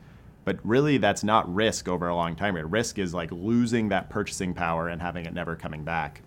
But really, that's not risk over a long time period. Risk is like losing that purchasing power and having it never coming back.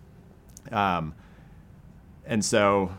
Um, and so,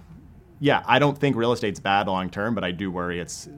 yeah, I don't think real estate's bad long term, but I do worry it's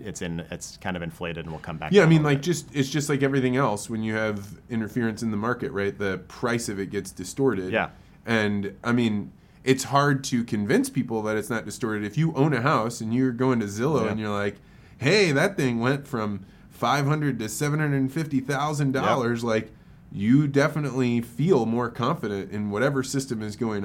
it's in it's kind of inflated and will come back. Yeah, I mean, like bit. just it's just like everything else when you have interference in the market, right? The price of it gets distorted. Yeah. And I mean, it's hard to convince people that it's not distorted. If you own a house and you're going to Zillow Yeah. and you're like, "Hey, that thing went from five hundred to seven hundred and fifty thousand dollars," like you definitely feel more confident in whatever system is going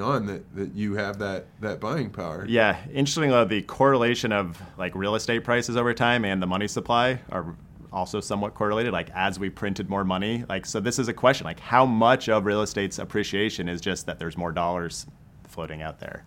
on that, that you have that, that buying power. Yeah, interestingly, the correlation of like real estate prices over time and the money supply are also somewhat correlated. Like as we printed more money, like so, this is a question: like how much of real estate's appreciation is just that there's more dollars floating out there?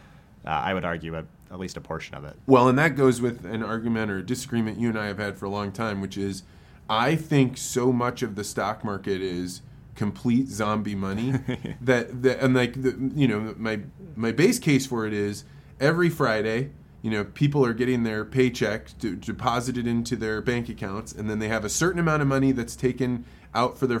Uh, I would argue at, at least a portion of it. Well, and that goes with an argument or a disagreement you and I have had for a long time, which is I think so much of the stock market is complete zombie money that, that and like the, you know my my base case for it is every Friday you know people are getting their paycheck to, deposited into their bank accounts and then they have a certain amount of money that's taken out for their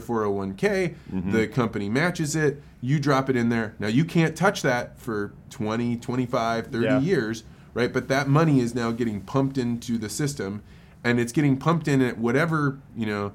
401k the company matches it. You drop it in there. Now you can't touch that for 20 25 30 Yeah. years right? But that money is now getting pumped into the system and it's getting pumped in at whatever you know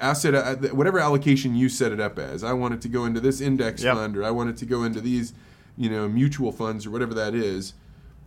asset uh, whatever allocation you set it up as. I want it to go into this index Yep. fund or i want it to go into these you know mutual funds or whatever that is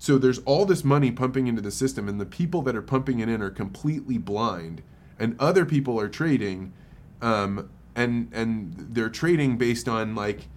so there's all this money pumping into the system and the people that are pumping it in are completely blind and other people are trading um, and and they're trading based on like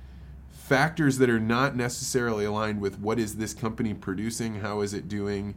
factors that are not necessarily aligned with what is this company producing how is it doing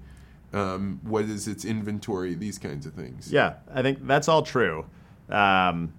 um, what is its inventory these kinds of things Yeah, I think that's all true. Um,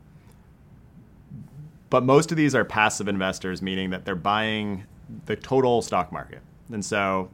but most of these are passive investors, meaning that they're buying the total stock market. And so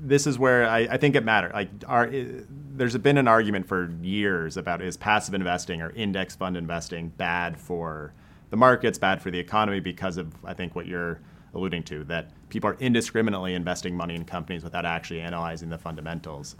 this is where I, I think it matters. Like, are, there's been an argument for years about is passive investing or index fund investing bad for the markets, bad for the economy because of, I think, what you're alluding to, that people are indiscriminately investing money in companies without actually analyzing the fundamentals.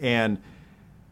And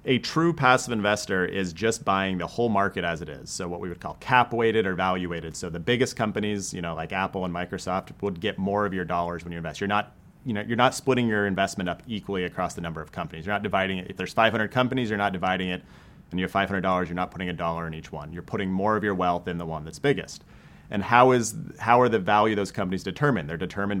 a true passive investor is just buying the whole market as it is. So what we would call cap weighted or value weighted. So the biggest companies, you know, like Apple and Microsoft would get more of your dollars when you invest. You're not you know, you're not splitting your investment up equally across the number of companies. You're not dividing it. If there's 500 companies, you're not dividing it and you have $500, you're not putting a dollar in each one. You're putting more of your wealth in the one that's biggest. And how is how are the value of those companies determined? They're determined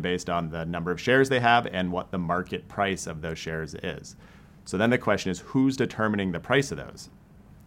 based on the number of shares they have and what the market price of those shares is. So then the question is who's determining the price of those?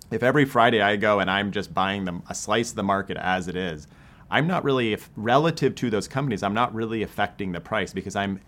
If every Friday I go and I'm just buying them a slice of the market as it is, I'm not really if, relative to those companies, I'm not really affecting the price because I'm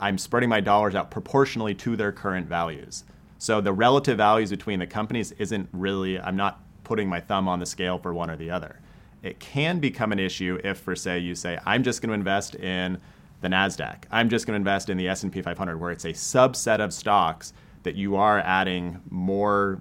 I'm spreading my dollars out proportionally to their current values. So the relative values between the companies isn't really I'm not putting my thumb on the scale for one or the other. It can become an issue if for say you say I'm just going to invest in the Nasdaq. I'm just going to invest in the S&P 500 where it's a subset of stocks that you are adding more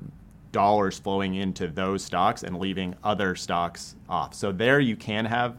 dollars flowing into those stocks and leaving other stocks off. So there you can have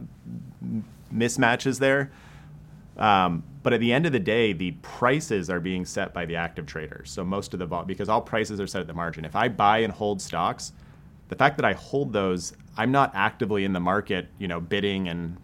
mismatches there. Um, but at the end of the day, the prices are being set by the active traders. So most of the vol- because all prices are set at the margin. If I buy and hold stocks, the fact that I hold those, I'm not actively in the market, you know, bidding and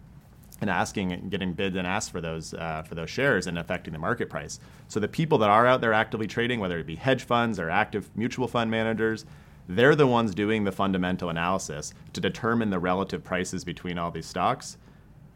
and asking and getting bids and asks for those uh, for those shares and affecting the market price. So the people that are out there actively trading, whether it be hedge funds or active mutual fund managers, they're the ones doing the fundamental analysis to determine the relative prices between all these stocks.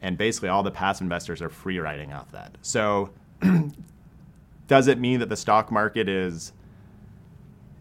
And basically, all the passive investors are free riding off that. So, does it mean that the stock market is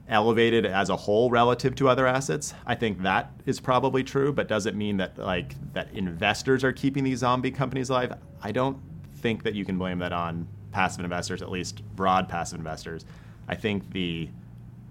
elevated as a whole relative to other assets? I think that is probably true, but does it mean that like that investors are keeping these zombie companies alive? I don't think that you can blame that on passive investors, at least broad passive investors. I think the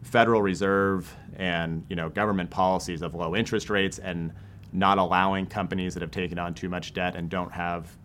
Federal Reserve and you know government policies of low interest rates and not allowing companies that have taken on too much debt and don't have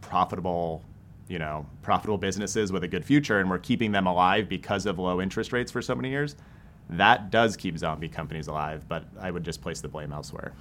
profitable you know profitable businesses with a good future and we're keeping them alive because of low interest rates for so many years that does keep zombie companies alive. But I would just place the blame elsewhere.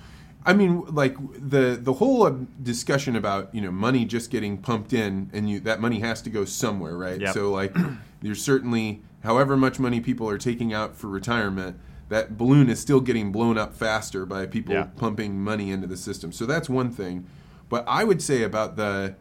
I mean, like the the whole uh, discussion about you know money just getting pumped in, and you that money has to go somewhere, right? Yep. So like, there's certainly however much money people are taking out for retirement, that balloon is still getting blown up faster by people Yeah. pumping money into the system. So that's one thing. But I would say about the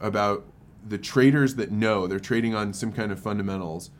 about the traders that know they're trading on some kind of fundamentals.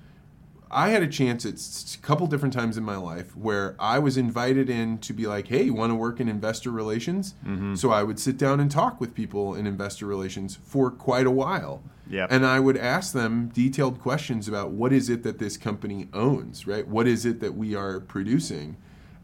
I had a chance at a couple different times in my life where I was invited in to be like, "Hey, you want to work in investor relations?" Mm-hmm. So I would sit down and talk with people in investor relations for quite a while. Yep. And I would ask them detailed questions about what is it that this company owns, right? What is it that we are producing?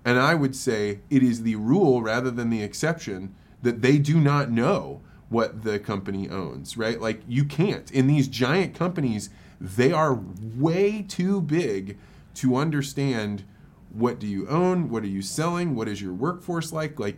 And I would say it is the rule rather than the exception that they do not know what the company owns, right? Like you can't. In these giant companies, they are way too big to understand what do you own, what are you selling, what is your workforce like? Like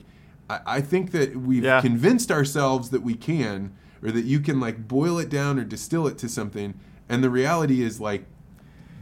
I, I think that we've Yeah. convinced ourselves that we can, or that you can like boil it down or distill it to something, and the reality is like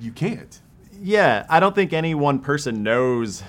you can't. Yeah, I don't think any one person knows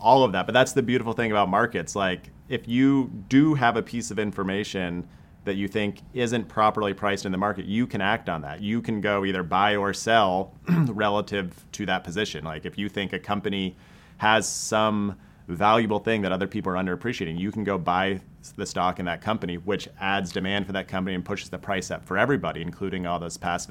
all of that, but that's the beautiful thing about markets. Like, if you do have a piece of information that you think isn't properly priced in the market, you can act on that. You can go either buy or sell relative to that position. Like, if you think a company has some valuable thing that other people are underappreciating, you can go buy the stock in that company, which adds demand for that company and pushes the price up for everybody, including all those passive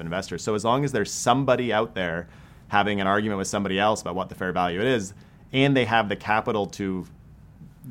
investors. So, as long as there's somebody out there having an argument with somebody else about what the fair value is, and they have the capital to,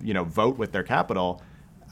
you know, vote with their capital,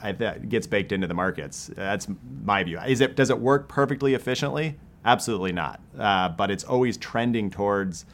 I, that gets baked into the markets. That's my view. Is it does it work perfectly efficiently? Absolutely not. Uh, but it's always trending towards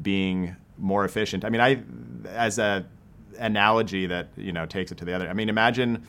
being more efficient. I mean, I as a analogy that you know takes it to the other. I mean, imagine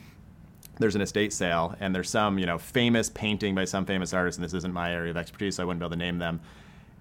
there's an estate sale and there's some you know famous painting by some famous artist, and this isn't my area of expertise, so I wouldn't be able to name them.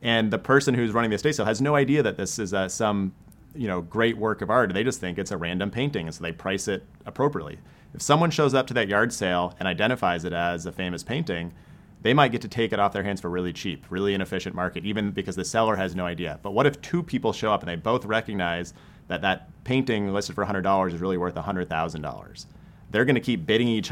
And the person who's running the estate sale has no idea that this is uh, some you know great work of art. They just think it's a random painting, and so they price it appropriately. If someone shows up to that yard sale and identifies it as a famous painting, they might get to take it off their hands for really cheap, really inefficient market, even because the seller has no idea. But what if two people show up and they both recognize that that painting listed for $100 is really worth $100,000? They're going to keep bidding each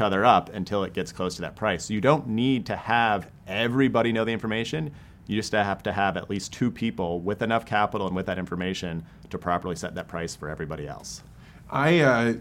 other up until it gets close to that price. So you don't need to have everybody know the information. You just have to have at least two people with enough capital and with that information to properly set that price for everybody else. I uh,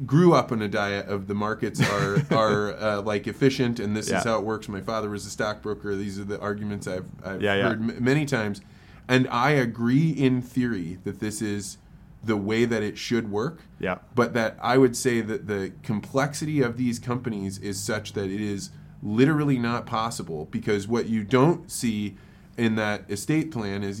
grew up on a diet of the markets are are uh, like efficient and this Yeah. is how it works. My father was a stockbroker. These are the arguments I've, I've Yeah, yeah. heard m- many times, and I agree in theory that this is the way that it should work. Yeah. But that I would say that the complexity of these companies is such that it is literally not possible because what you don't see in that estate plan is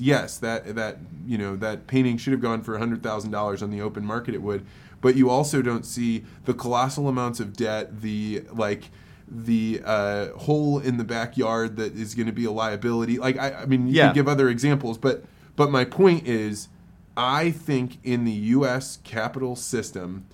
yes that that you know that painting should have gone for $100,000 on the open market it would but you also don't see the colossal amounts of debt the like the uh, hole in the backyard that is going to be a liability like I, I mean you Yeah. can give other examples but but my point is I think in the US capital system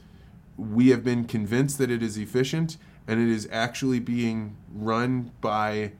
we have been convinced that it is efficient and it is actually being run by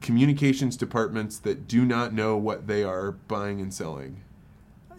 communications departments that do not know what they are buying and selling.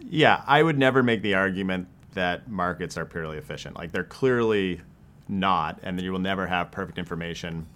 Yeah, I would never make the argument that markets are purely efficient. Like they're clearly not, and you will never have perfect information.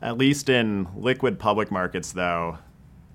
At least in liquid public markets, though,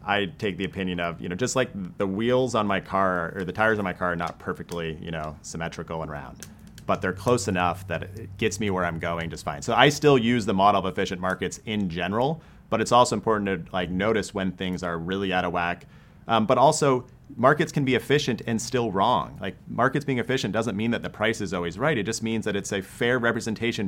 I take the opinion of, you know, just like the wheels on my car or the tires on my car are not perfectly, you know, symmetrical and round, but they're close enough that it gets me where I'm going just fine. So I still use the model of efficient markets in general, but it's also important to like notice when things are really out of whack. Um, but also, markets can be efficient and still wrong. Like markets being efficient doesn't mean that the price is always right. It just means that it's a fair representation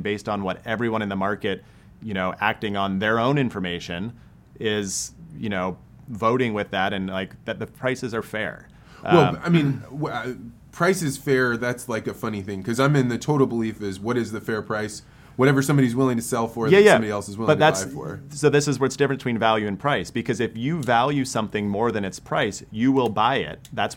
based on what everyone in the market, you know, acting on their own information is, you know, voting with that and like that the prices are fair. Well, Um, I mean, w- uh, price is fair. That's like a funny thing because I'm in the total belief is what is the fair price? Whatever somebody's willing to sell for, yeah, that yeah. somebody else is willing but to that's, buy for. So this is what's different between value and price. Because if you value something more than its price, you will buy it. That's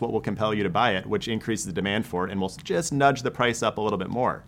what will compel you to buy it, which increases the demand for it and will just nudge the price up a little bit more.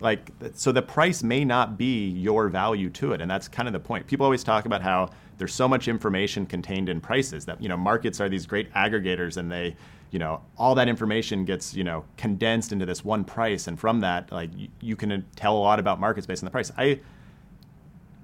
Like, so the price may not be your value to it, and that's kind of the point. People always talk about how there's so much information contained in prices that you know markets are these great aggregators, and they, you know, all that information gets you know condensed into this one price, and from that, like you, can uh, tell a lot about markets based on the price. I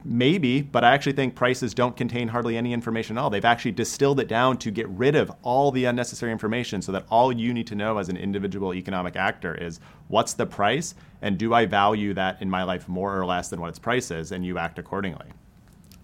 Maybe, but I actually think prices don't contain hardly any information at all. They've actually distilled it down to get rid of all the unnecessary information so that all you need to know as an individual economic actor is what's the price and do I value that in my life more or less than what its price is and you act accordingly.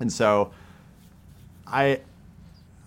And so I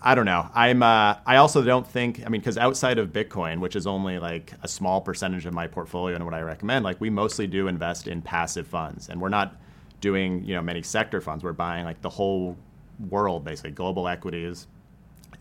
I don't know. I'm. Uh, I also don't think. I mean, because outside of Bitcoin, which is only like a small percentage of my portfolio and what I recommend, like we mostly do invest in passive funds, and we're not doing you know many sector funds. We're buying like the whole world, basically global equities,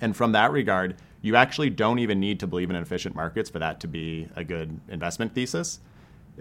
and from that regard, you actually don't even need to believe in efficient markets for that to be a good investment thesis.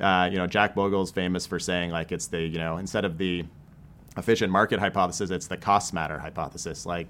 Uh, you know, Jack Bogle's famous for saying like it's the you know instead of the efficient market hypothesis, it's the cost matter hypothesis. Like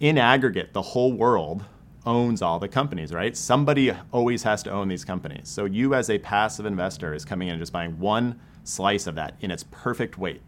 in aggregate, the whole world owns all the companies, right? Somebody always has to own these companies. So you as a passive investor is coming in and just buying one slice of that in its perfect weight.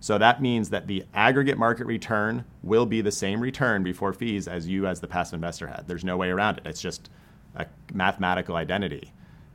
So that means that the aggregate market return will be the same return before fees as you as the passive investor had. There's no way around it. It's just a mathematical identity.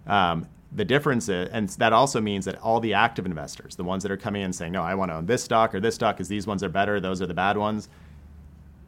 Um, the difference is, and that also means that all the active investors, the ones that are coming in saying, no, I want to own this stock or this stock because these ones are better, those are the bad ones,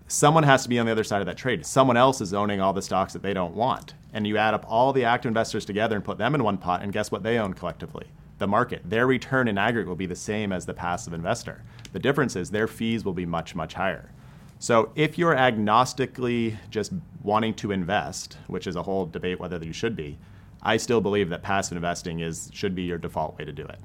someone has to be on the other side of that trade. Someone else is owning all the stocks that they don't want. And you add up all the active investors together and put them in one pot, and guess what they own collectively? The market. Their return in aggregate will be the same as the passive investor. The difference is their fees will be much, much higher. So if you're agnostically just wanting to invest, which is a whole debate whether you should be, I still believe that passive investing is should be your default way to do it.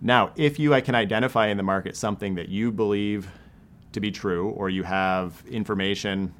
Now, if you can identify in the market something that you believe to be true, or you have information,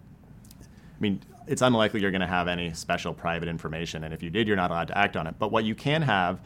I mean, it's unlikely you're going to have any special private information, and if you did, you're not allowed to act on it. But what you can have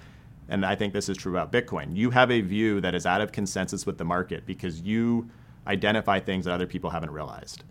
and I think this is true about Bitcoin. You have a view that is out of consensus with the market because you identify things that other people haven't realized.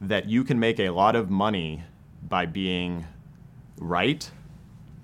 That you can make a lot of money by being right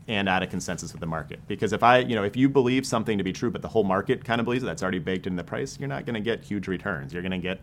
and out of consensus with the market. Because if I, you know, if you believe something to be true, but the whole market kind of believes it, that's already baked in the price, you're not going to get huge returns. You're going to get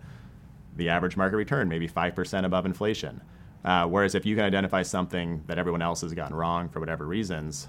the average market return, maybe 5% above inflation. Uh, whereas if you can identify something that everyone else has gotten wrong for whatever reasons,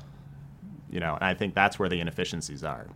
you know, and I think that's where the inefficiencies are.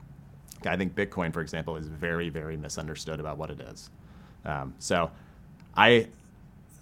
I think Bitcoin, for example, is very, very misunderstood about what it is. Um, so, I,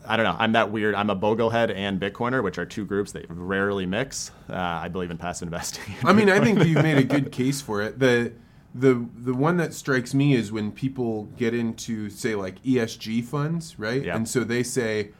I don't know. I'm that weird. I'm a Boglehead and Bitcoiner, which are two groups that rarely mix. Uh, I believe in passive investing. I mean, I think you've made a good case for it. The the the one that strikes me is when people get into say like ESG funds, right? Yeah. And so they say,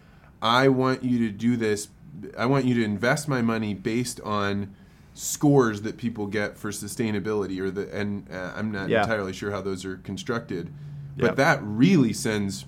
I want you to do this. I want you to invest my money based on scores that people get for sustainability or the and uh, I'm not Yeah. entirely sure how those are constructed but Yep. that really sends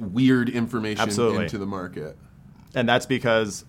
weird information Absolutely. into the market and that's because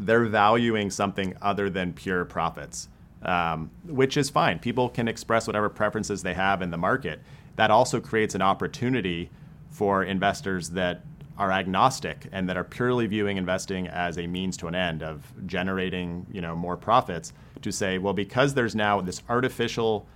they're valuing something other than pure profits, um, which is fine. People can express whatever preferences they have in the market. That also creates an opportunity for investors that are agnostic and that are purely viewing investing as a means to an end of generating, you know, more profits. To say, well, because there's now this artificial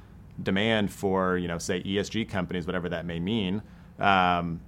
demand for, you know, say ESG companies, whatever that may mean, um,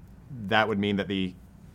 that would mean that the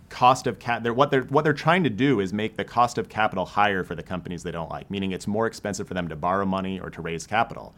cost of cap they're, what they're what they're trying to do is make the cost of capital higher for the companies they don't like meaning it's more expensive for them to borrow money or to raise capital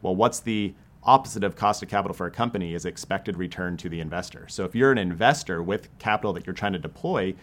well what's the opposite of cost of capital for a company is expected return to the investor. So if you're an investor with capital that you're trying to deploy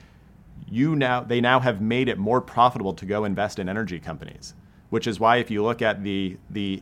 you now they now have made it more profitable to go invest in energy companies which is why if you look at the the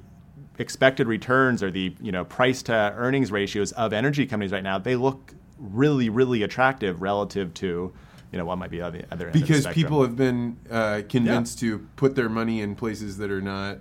expected returns or the you know price to earnings ratios of energy companies right now they look really really attractive relative to you know what might be other other end of the because people have been uh, convinced to put their money in places that are not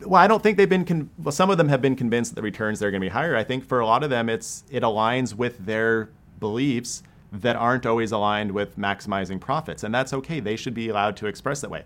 well i don't think they've been con- well some of them have been convinced that the returns they're going to be higher. I think for a lot of them it's it aligns with their beliefs that aren't always aligned with maximizing profits and that's okay. They should be allowed to express that way.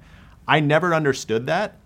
I never understood that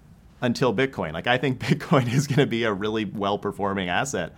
until bitcoin. Like i think bitcoin is going to be a really well performing asset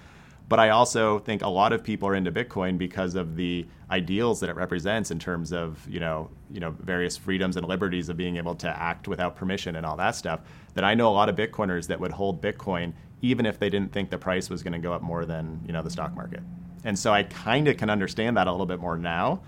but I also think a lot of people are into Bitcoin because of the ideals that it represents in terms of you know you know various freedoms and liberties of being able to act without permission and all that stuff. That I know a lot of Bitcoiners that would hold Bitcoin even if they didn't think the price was going to go up more than you know the stock market. And so I kind of can understand that a little bit more now.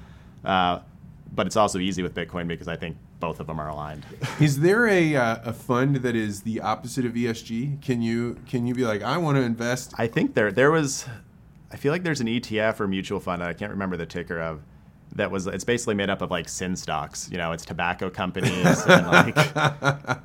Uh, but it's also easy with Bitcoin because I think both of them are aligned. is there a, uh, a fund that is the opposite of ESG? Can you can you be like, I want to invest? I think there there was, I feel like there's an ETF or mutual fund that I can't remember the ticker of. That was it's basically made up of like sin stocks, you know, it's tobacco companies and like,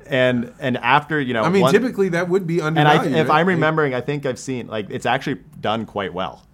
and and after you know, I mean, one, typically that would be and. I, if right? I'm remembering, I think I've seen like it's actually done quite well,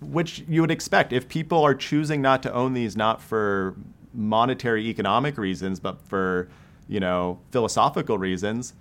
which you would expect if people are choosing not to own these, not for monetary economic reasons, but for you know philosophical reasons.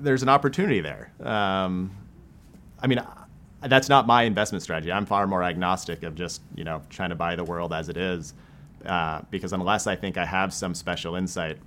There's an opportunity there. Um, I mean, that's not my investment strategy. I'm far more agnostic of just you know trying to buy the world as it is, uh, because unless I think I have some special insight,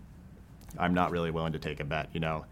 I'm not really willing to take a bet. You know,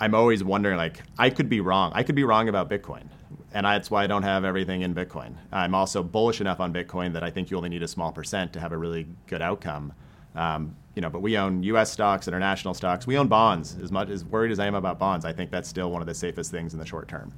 I'm always wondering like I could be wrong. I could be wrong about Bitcoin, and that's why I don't have everything in Bitcoin. I'm also bullish enough on Bitcoin that I think you only need a small percent to have a really good outcome. Um, you know, but we own U.S. stocks, international stocks. We own bonds. As much as worried as I am about bonds, I think that's still one of the safest things in the short term.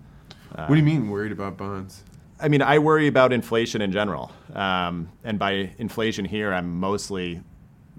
what do you mean worried about bonds? I mean, I worry about inflation in general, um, and by inflation here, I'm mostly,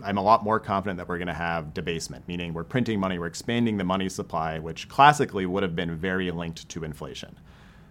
I'm a lot more confident that we're going to have debasement, meaning we're printing money, we're expanding the money supply, which classically would have been very linked to inflation.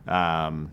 Um,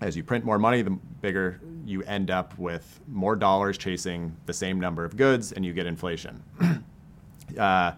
as you print more money, the bigger you end up with more dollars chasing the same number of goods, and you get inflation. uh,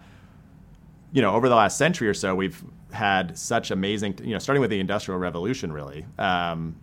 you know, over the last century or so, we've had such amazing, you know, starting with the Industrial Revolution, really. Um,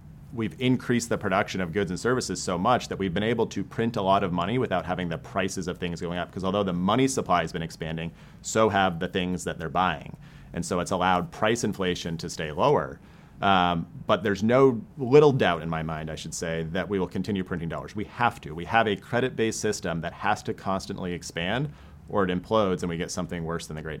we've increased the production of goods and services so much that we've been able to print a lot of money without having the prices of things going up. Because although the money supply has been expanding, so have the things that they're buying. And so it's allowed price inflation to stay lower. Um, but there's no little doubt in my mind, I should say, that we will continue printing dollars. We have to. We have a credit based system that has to constantly expand or it implodes and we get something worse than the Great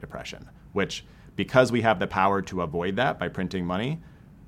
Depression, which, because we have the power to avoid that by printing money,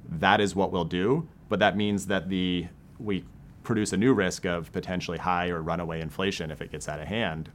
that is what we'll do. But that means that the we produce a new risk of potentially high or runaway inflation if it gets out of hand.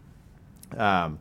Um,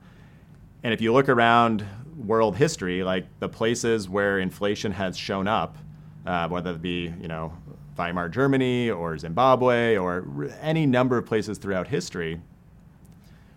and if you look around world history, like the places where inflation has shown up, uh, whether it be you know Weimar Germany or Zimbabwe or any number of places throughout history,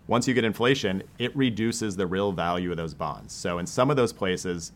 once you get inflation, it reduces the real value of those bonds. So in some of those places,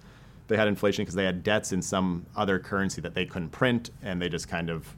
they had inflation because they had debts in some other currency that they couldn't print, and they just kind of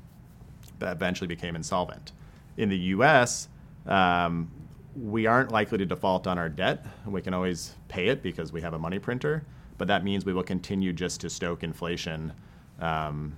eventually became insolvent. In the U.S., um, we aren't likely to default on our debt. We can always pay it because we have a money printer, but that means we will continue just to stoke inflation um,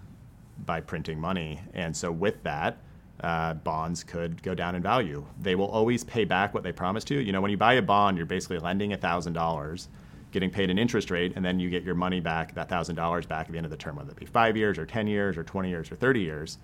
by printing money. And so with that, uh, bonds could go down in value. They will always pay back what they promised to. You know, when you buy a bond, you're basically lending thousand dollars, getting paid an interest rate, and then you get your money back, that thousand dollars back at the end of the term, whether it be five years or ten years or twenty years or thirty years.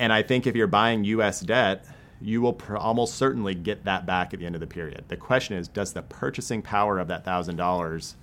And I think if you're buying U.S. debt, you will pr- almost certainly get that back at the end of the period. The question is, does the purchasing power of that thousand dollars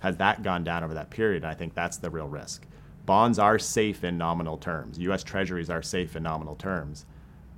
has that gone down over that period? And I think that's the real risk bonds are safe in nominal terms. U.S. Treasuries are safe in nominal terms,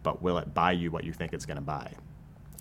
but will it buy you what you think it's going to buy?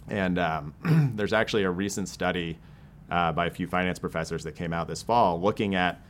And um, there's actually a recent study uh, by a few finance professors that came out this fall looking at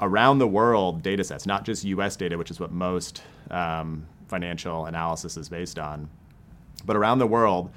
around the world data sets, not just U.S. data, which is what most um, financial analysis is based on, but around the world,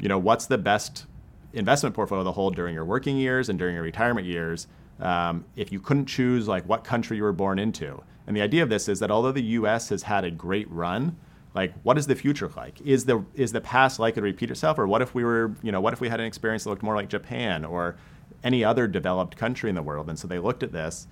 you know, what's the best investment portfolio to hold during your working years and during your retirement years? um, if you couldn't choose like what country you were born into. And the idea of this is that although the U.S. has had a great run, like what is the future like? Is the is the past likely to repeat itself, or what if we were, you know, what if we had an experience that looked more like Japan or any other developed country in the world? And so they looked at this,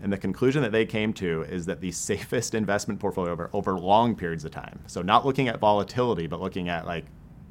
and the conclusion that they came to is that the safest investment portfolio over, over long periods of time. So not looking at volatility, but looking at like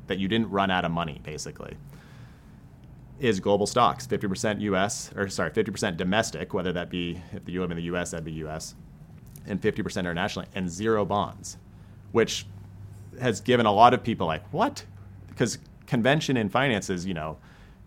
that you didn't run out of money, basically is global stocks, 50% US, or sorry, 50% domestic, whether that be, if you live in the US, that'd be US, and 50% internationally, and zero bonds, which has given a lot of people like, what? Because convention in finance is, you know,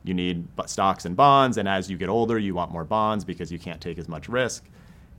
you need stocks and bonds, and as you get older, you want more bonds because you can't take as much risk.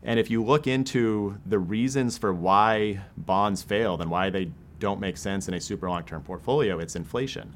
And if you look into the reasons for why bonds fail and why they don't make sense in a super long term portfolio, it's inflation.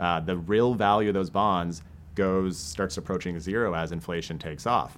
Uh, the real value of those bonds goes starts approaching zero as inflation takes off.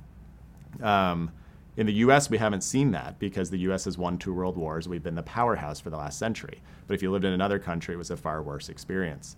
Um, in the U.S., we haven't seen that because the U.S. has won two world wars. We've been the powerhouse for the last century. But if you lived in another country, it was a far worse experience.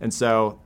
And so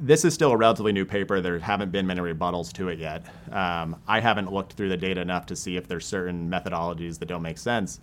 this is still a relatively new paper. There haven't been many rebuttals to it yet. Um, I haven't looked through the data enough to see if there's certain methodologies that don't make sense.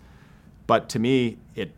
But to me, it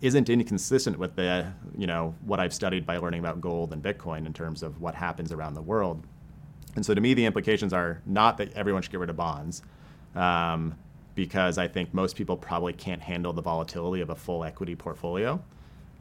isn't inconsistent with the you know what I've studied by learning about gold and Bitcoin in terms of what happens around the world. And so to me, the implications are not that everyone should get rid of bonds, um, because I think most people probably can't handle the volatility of a full equity portfolio,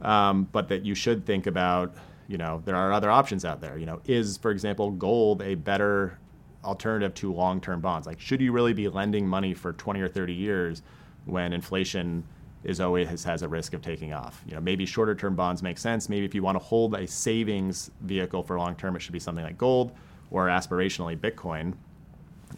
um, but that you should think about, you know, there are other options out there. You know, is, for example, gold a better alternative to long-term bonds? Like, should you really be lending money for 20 or 30 years when inflation is always has a risk of taking off. You know, maybe shorter term bonds make sense. Maybe if you want to hold a savings vehicle for long term, it should be something like gold or aspirationally Bitcoin.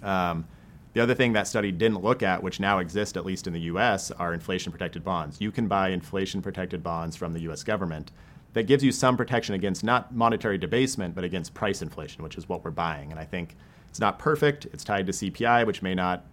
Um, the other thing that study didn't look at, which now exists at least in the US, are inflation protected bonds. You can buy inflation protected bonds from the US government that gives you some protection against not monetary debasement, but against price inflation, which is what we're buying. And I think it's not perfect. It's tied to CPI, which may not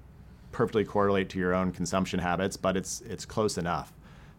perfectly correlate to your own consumption habits, but it's, it's close enough.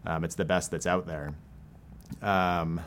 Um, it's the best that's out there. Um,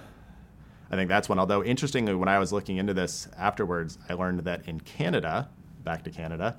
I think that's one. Although interestingly, when I was looking into this afterwards, I learned that in Canada, back to Canada,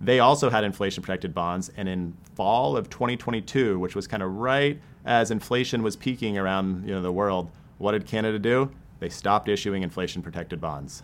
they also had inflation protected bonds. And in fall of 2022, which was kind of right as inflation was peaking around you know, the world, what did Canada do? They stopped issuing inflation protected bonds.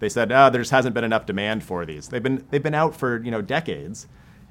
They said, oh, there just hasn't been enough demand for these. They've been, they've been out for you know, decades.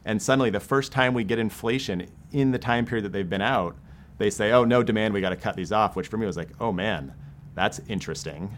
And suddenly, the first time we get inflation in the time period that they've been out, they say, oh, no demand, we got to cut these off, which for me was like, oh man, that's interesting.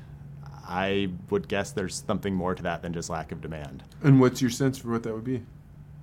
I would guess there's something more to that than just lack of demand. And what's your sense for what that would be?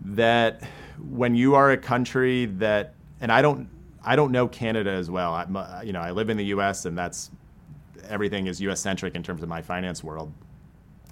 That when you are a country that, and I don't, I don't know Canada as well. I, you know, I live in the U.S. and that's everything is U.S. centric in terms of my finance world.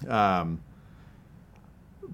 Um,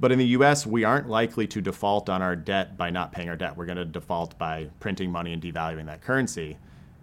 but in the US, we aren't likely to default on our debt by not paying our debt. We're going to default by printing money and devaluing that currency.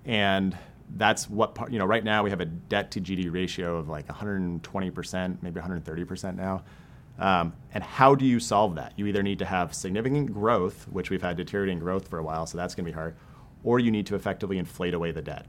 And that's what, you know, right now we have a debt to GDP ratio of like 120%, maybe 130% now. Um, and how do you solve that? You either need to have significant growth, which we've had deteriorating growth for a while, so that's going to be hard, or you need to effectively inflate away the debt.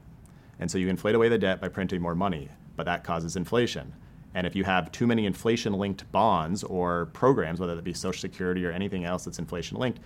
And so you inflate away the debt by printing more money, but that causes inflation. And if you have too many inflation linked bonds or programs, whether that be Social Security or anything else that's inflation linked,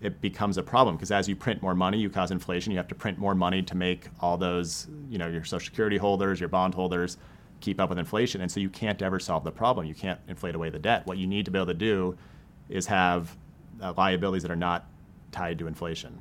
it becomes a problem because as you print more money, you cause inflation. You have to print more money to make all those, you know, your Social Security holders, your bond holders keep up with inflation. And so you can't ever solve the problem. You can't inflate away the debt. What you need to be able to do is have uh, liabilities that are not tied to inflation.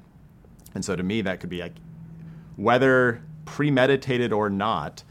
And so to me, that could be like whether premeditated or not,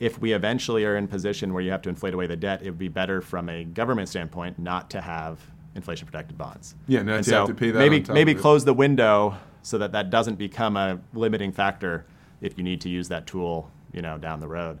if we eventually are in position where you have to inflate away the debt, it would be better from a government standpoint not to have inflation protected bonds. Yeah, and to so have to pay that. Maybe maybe close the window so that that doesn't become a limiting factor if you need to use that tool, you know, down the road.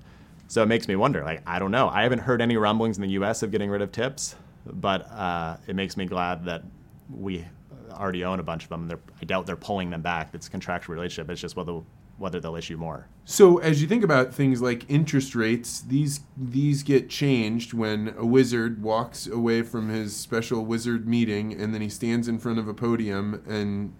So it makes me wonder. Like I don't know. I haven't heard any rumblings in the U.S. of getting rid of TIPS, but uh, it makes me glad that we already own a bunch of them. They're, I doubt they're pulling them back. It's a contractual relationship. It's just whether whether they'll issue more. So as you think about things like interest rates, these these get changed when a wizard walks away from his special wizard meeting and then he stands in front of a podium and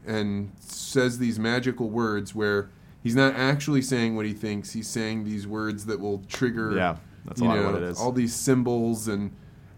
and says these magical words where he's not actually saying what he thinks, he's saying these words that will trigger Yeah, that's a lot know, of what it is. all these symbols and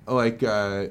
like uh,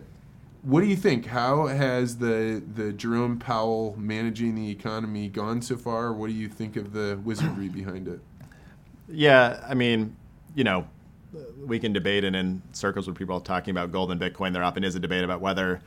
what do you think? How has the the Jerome Powell managing the economy gone so far? What do you think of the wizardry behind it? Yeah, I mean, you know, we can debate, and in circles where people are talking about gold and Bitcoin, there often is a debate about whether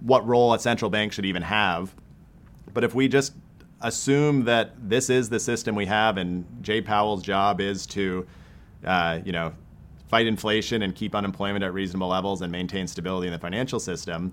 what role a central bank should even have. But if we just assume that this is the system we have, and Jay Powell's job is to, uh, you know, fight inflation and keep unemployment at reasonable levels and maintain stability in the financial system,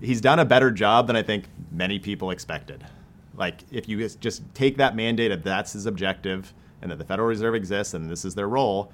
he's done a better job than I think many people expected. Like, if you just take that mandate that that's his objective and that the Federal Reserve exists and this is their role,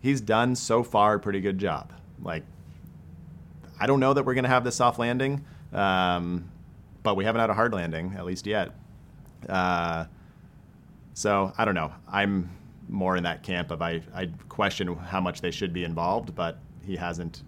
he's done so far a pretty good job. Like, I don't know that we're going to have this soft landing, um, but we haven't had a hard landing, at least yet. Uh, so I don't know. I'm more in that camp of I, I question how much they should be involved, but he hasn't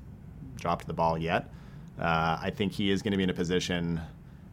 dropped the ball yet. Uh, I think he is going to be in a position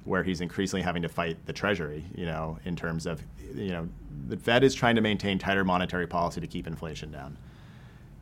where he's increasingly having to fight the Treasury, you know, in terms of, you know, the Fed is trying to maintain tighter monetary policy to keep inflation down.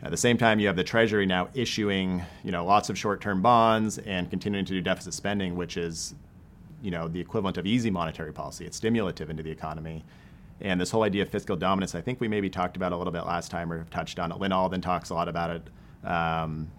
At the same time, you have the Treasury now issuing, you know, lots of short-term bonds and continuing to do deficit spending, which is, you know, the equivalent of easy monetary policy. It's stimulative into the economy. And this whole idea of fiscal dominance, I think we maybe talked about a little bit last time or touched on it. Lyn Alden talks a lot about it. Um,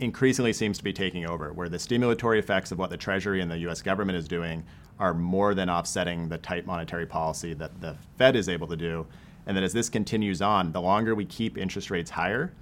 increasingly seems to be taking over, where the stimulatory effects of what the Treasury and the U.S. government is doing are more than offsetting the tight monetary policy that the Fed is able to do. And that as this continues on, the longer we keep interest rates higher,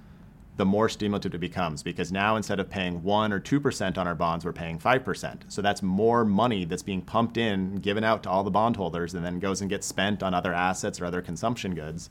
the more stimulative it becomes because now instead of paying 1 or 2% on our bonds, we're paying 5%. So that's more money that's being pumped in, given out to all the bondholders, and then goes and gets spent on other assets or other consumption goods.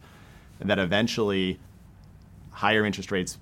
And that eventually higher interest rates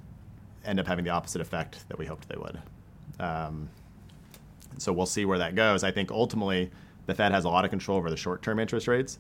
end up having the opposite effect that we hoped they would. Um, so we'll see where that goes. I think ultimately the Fed has a lot of control over the short term interest rates.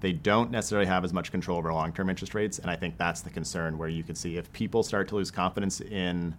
They don't necessarily have as much control over long term interest rates. And I think that's the concern where you could see if people start to lose confidence in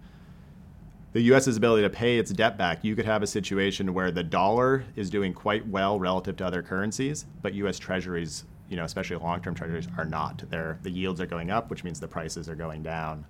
the U.S.'s ability to pay its debt back, you could have a situation where the dollar is doing quite well relative to other currencies, but U.S. Treasuries, you know, especially long-term Treasuries, are not. They're, the yields are going up, which means the prices are going down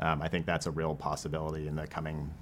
um, I think that's a real possibility in the coming,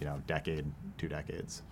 you know, decade, two decades.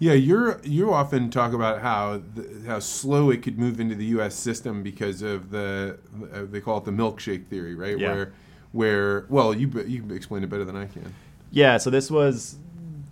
Yeah, you're you often talk about how the, how slow it could move into the U.S. system because of the uh, they call it the milkshake theory, right? Yeah. Where where well, you you explain it better than I can. Yeah, so this was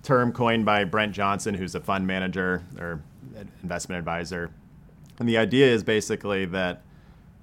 term coined by Brent Johnson, who's a fund manager or investment advisor, and the idea is basically that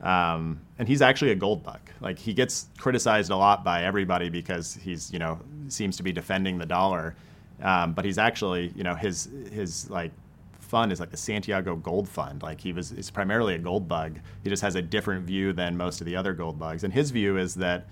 um, and he's actually a gold bug. Like he gets criticized a lot by everybody because he's you know seems to be defending the dollar, um, but he's actually you know his his like fund is like the Santiago Gold Fund. Like he was is primarily a gold bug. He just has a different view than most of the other gold bugs, and his view is that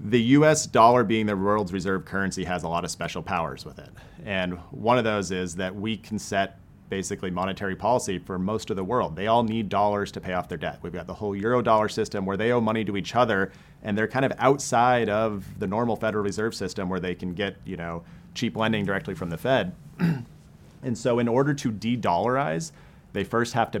the US dollar being the world's reserve currency has a lot of special powers with it. And one of those is that we can set basically monetary policy for most of the world. They all need dollars to pay off their debt. We've got the whole euro dollar system where they owe money to each other and they're kind of outside of the normal Federal Reserve system where they can get, you know, cheap lending directly from the Fed. and so in order to de-dollarize, they first have to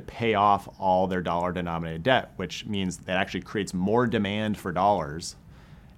pay off all their dollar denominated debt, which means that actually creates more demand for dollars.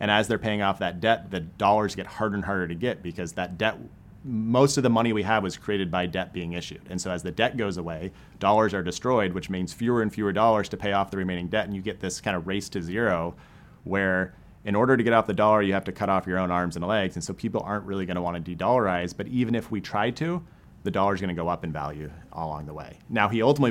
And as they're paying off that debt, the dollars get harder and harder to get because that debt most of the money we have was created by debt being issued. And so as the debt goes away, dollars are destroyed, which means fewer and fewer dollars to pay off the remaining debt. And you get this kind of race to zero where in order to get off the dollar, you have to cut off your own arms and legs. And so people aren't really going to want to de dollarize. But even if we try to, the dollar is going to go up in value all along the way. Now, he ultimately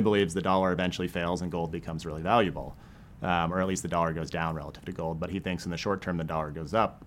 believes the dollar eventually fails and gold becomes really valuable, um, or at least the dollar goes down relative to gold. But he thinks in the short term, the dollar goes up.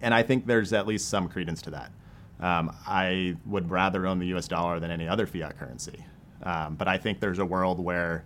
And I think there's at least some credence to that. Um, I would rather own the US dollar than any other fiat currency. Um, but I think there's a world where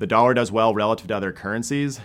the dollar does well relative to other currencies,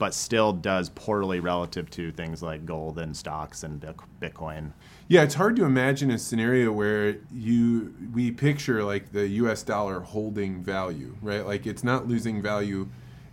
but still does poorly relative to things like gold and stocks and Bitcoin. Yeah, it's hard to imagine a scenario where you we picture like the U.S. dollar holding value, right? Like it's not losing value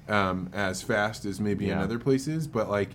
um, as fast as maybe yeah. in other places, but like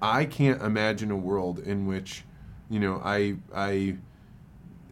I can't imagine a world in which you know, I I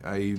I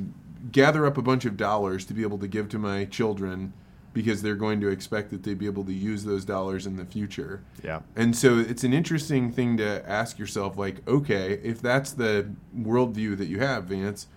gather up a bunch of dollars to be able to give to my children because they're going to expect that they'd be able to use those dollars in the future. Yeah. And so it's an interesting thing to ask yourself like, okay, if that's the worldview that you have, Vance,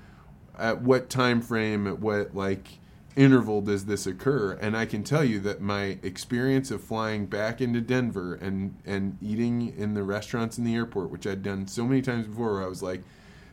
at what time frame, at what like interval does this occur? And I can tell you that my experience of flying back into Denver and and eating in the restaurants in the airport, which I'd done so many times before, where I was like,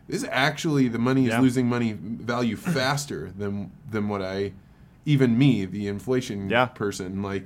this actually the money is yeah. losing money value faster than than what I even me, the inflation yeah. person, like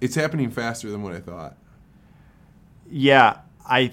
it's happening faster than what I thought. Yeah, I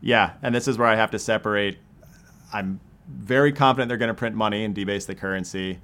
yeah, and this is where I have to separate I'm very confident they're going to print money and debase the currency.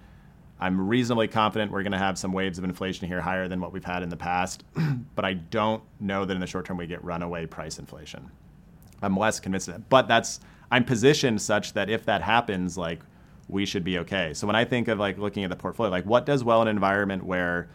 I'm reasonably confident we're going to have some waves of inflation here higher than what we've had in the past, but I don't know that in the short term we get runaway price inflation. I'm less convinced of that. But that's I'm positioned such that if that happens, like we should be okay. So when I think of like looking at the portfolio, like what does well in an environment where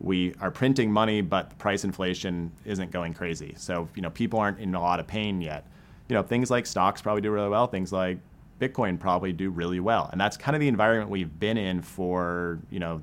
we are printing money, but price inflation isn't going crazy. So you know people aren't in a lot of pain yet. You know things like stocks probably do really well. Things like Bitcoin probably do really well, and that's kind of the environment we've been in for you know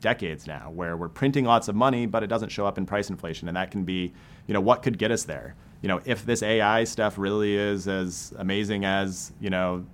decades now, where we're printing lots of money, but it doesn't show up in price inflation, and that can be you know what could get us there. You know if this AI stuff really is as amazing as you know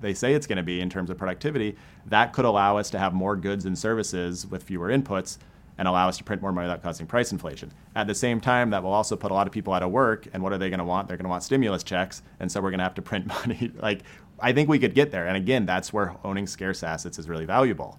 they say it's going to be in terms of productivity, that could allow us to have more goods and services with fewer inputs and allow us to print more money without causing price inflation. At the same time, that will also put a lot of people out of work. And what are they going to want? They're going to want stimulus checks. And so we're going to have to print money. like, I think we could get there. And again, that's where owning scarce assets is really valuable.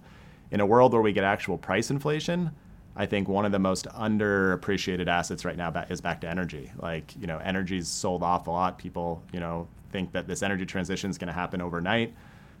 In a world where we get actual price inflation, I think one of the most underappreciated assets right now is back to energy. Like, you know, energy's sold off a lot. People, you know, think that this energy transition is going to happen overnight.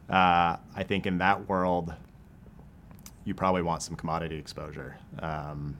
Uh, I think in that world, you probably want some commodity exposure um,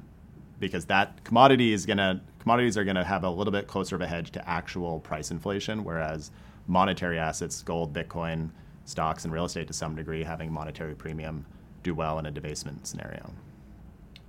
because that commodity is going to commodities are going to have a little bit closer of a hedge to actual price inflation, whereas monetary assets, gold, Bitcoin, stocks, and real estate to some degree, having monetary premium, do well in a debasement scenario.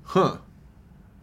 Huh.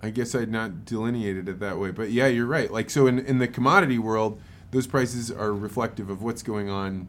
I guess I'd not delineated it that way, but yeah, you're right. Like so, in in the commodity world, those prices are reflective of what's going on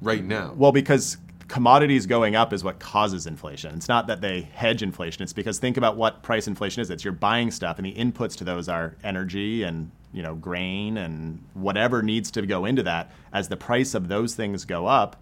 right now. Well, because commodities going up is what causes inflation. It's not that they hedge inflation. It's because think about what price inflation is. It's you're buying stuff, and the inputs to those are energy and you know grain and whatever needs to go into that. As the price of those things go up,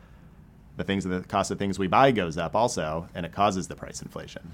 the things the cost of things we buy goes up also, and it causes the price inflation.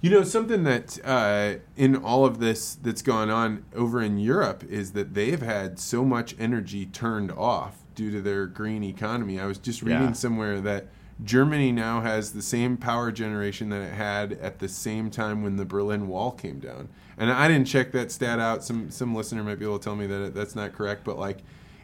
You know, something that uh, in all of this that's gone on over in Europe is that they've had so much energy turned off due to their green economy. I was just reading yeah. somewhere that Germany now has the same power generation that it had at the same time when the Berlin Wall came down. And I didn't check that stat out. Some some listener might be able to tell me that that's not correct, but like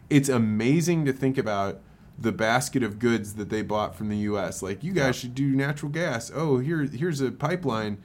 it's amazing to think about the basket of goods that they bought from the U.S. Like you guys should do natural gas. Oh, here here's a pipeline.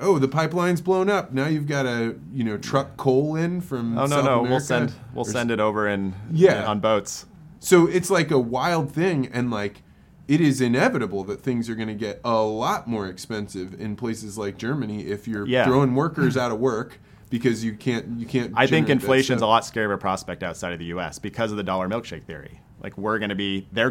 Oh, the pipeline's blown up. Now you've got to you know truck coal in from. Oh no South no, America. we'll send we'll send it over in yeah on boats. So it's like a wild thing, and like it is inevitable that things are going to get a lot more expensive in places like Germany if you're yeah. throwing workers out of work because you can't you can't. I think inflation's a lot scarier prospect outside of the U.S. because of the dollar milkshake theory. Like we're going to be their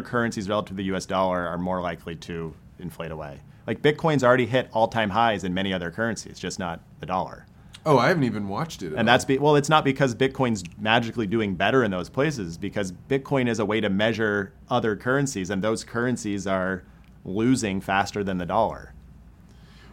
currencies relative to the U.S. dollar are more likely to inflate away. Like Bitcoin's already hit all-time highs in many other currencies, just not the dollar. Oh, I haven't even watched it. and that's be, well, it's not because Bitcoin's magically doing better in those places. Because Bitcoin is a way to measure other currencies, and those currencies are losing faster than the dollar.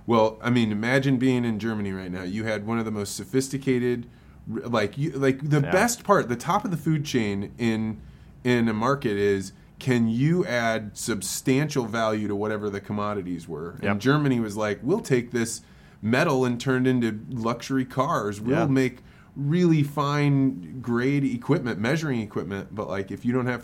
Well, I mean, imagine being in Germany right now. You had one of the most sophisticated, like you, like the yeah. best part, the top of the food chain in in a market is can you add substantial value to whatever the commodities were? Yep. And Germany was like, we'll take this metal and turn it into luxury cars. We'll yeah. make really fine grade equipment, measuring equipment, but like if you don't have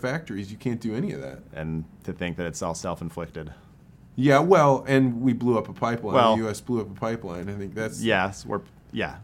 factories, you can't do any of that. And to think that it's all self-inflicted. Yeah, well, and we blew up a pipeline. Well, the U.S. blew up a pipeline. I think that's yes, we're yeah.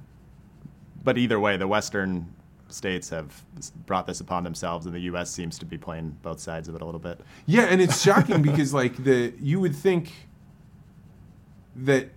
But either way, the Western states have brought this upon themselves, and the U.S. seems to be playing both sides of it a little bit. Yeah, and it's shocking because like the you would think that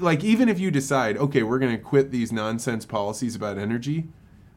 like even if you decide okay we're going to quit these nonsense policies about energy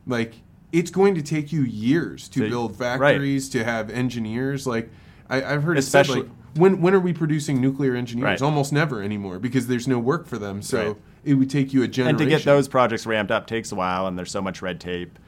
like it's going to take you years to build factories right. to have engineers like I, have heard especially said, like, when when are we producing nuclear engineers right. almost never anymore because there's no work for them so right. It would take you a generation and to get those projects ramped up takes a while and there's so much red tape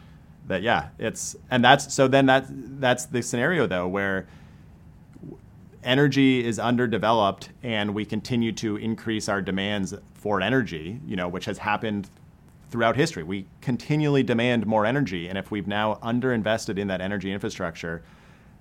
that yeah it's and that's so then that that's the scenario though where energy is underdeveloped and we continue to increase our demands for energy, you know, which has happened throughout history. We continually demand more energy, and if we've now underinvested in that energy infrastructure,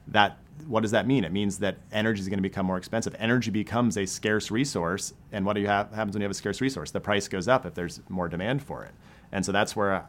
that what does that mean? It means that energy is going to become more expensive. Energy becomes a scarce resource, and what do you have, happens when you have a scarce resource? The price goes up if there's more demand for it, and so that's where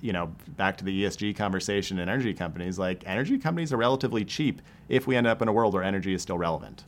you know, back to the ESG conversation in energy companies, like energy companies are relatively cheap if we end up in a world where energy is still relevant.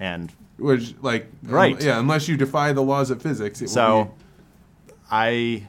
And which, like, right, um, yeah, unless you defy the laws of physics. so, I,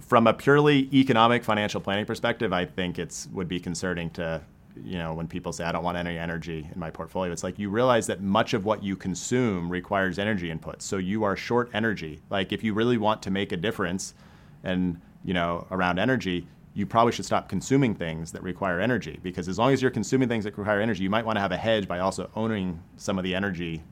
from a purely economic financial planning perspective, I think it's would be concerning to you know, when people say I don't want any energy in my portfolio, it's like you realize that much of what you consume requires energy input. So you are short energy. Like if you really want to make a difference, and you know, around energy, you probably should stop consuming things that require energy because as long as you're consuming things that require energy, you might want to have a hedge by also owning some of the energy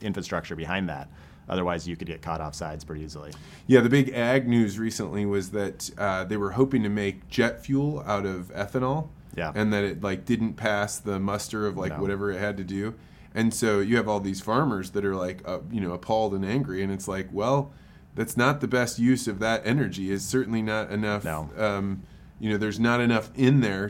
infrastructure behind that. Otherwise, you could get caught off sides pretty easily. Yeah, the big ag news recently was that uh, they were hoping to make jet fuel out of ethanol. Yeah. And that it like didn't pass the muster of like No. whatever it had to do. And so you have all these farmers that are like, uh, you know, appalled and angry. And it's like, well, that's not the best use of that energy. It's certainly not enough. No. Um, you know, there's not enough in there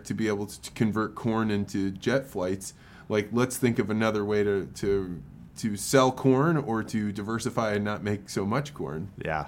to be able to, to convert corn into jet flights. Like, let's think of another way to, to to sell corn or to diversify and not make so much corn. Yeah,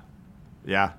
yeah.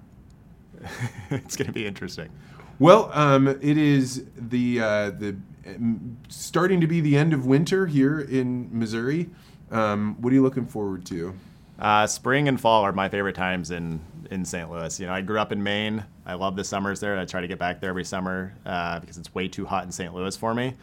it's going to be interesting. Well, um, it is the uh, the um, starting to be the end of winter here in Missouri. Um, what are you looking forward to? Uh, spring and fall are my favorite times in in St. Louis. You know, I grew up in Maine. I love the summers there. I try to get back there every summer uh, because it's way too hot in St. Louis for me.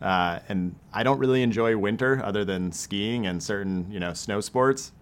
Uh, and I don't really enjoy winter other than skiing and certain you know snow sports.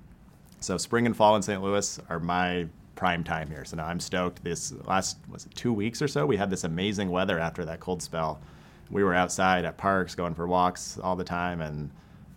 So spring and fall in St. Louis are my prime time here. So now I'm stoked. This last was it two weeks or so, we had this amazing weather after that cold spell. We were outside at parks going for walks all the time, and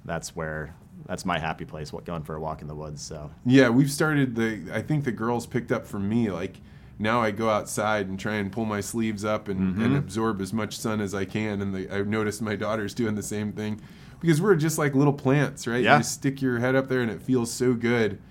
that's where that's my happy place. What going for a walk in the woods. So Yeah, we've started the. I think the girls picked up from me. Like now, I go outside and try and pull my sleeves up and, and mm-hmm. absorb as much sun as I can. And the, I've noticed my daughter's doing the same thing because we're just like little plants, right? Yeah. You just stick your head up there and it feels so good.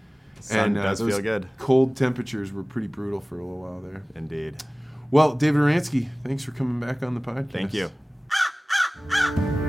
Sun and uh, does those feel good. Cold temperatures were pretty brutal for a little while there. indeed. Well, David Oransky, thanks for coming back on the podcast. Thank you.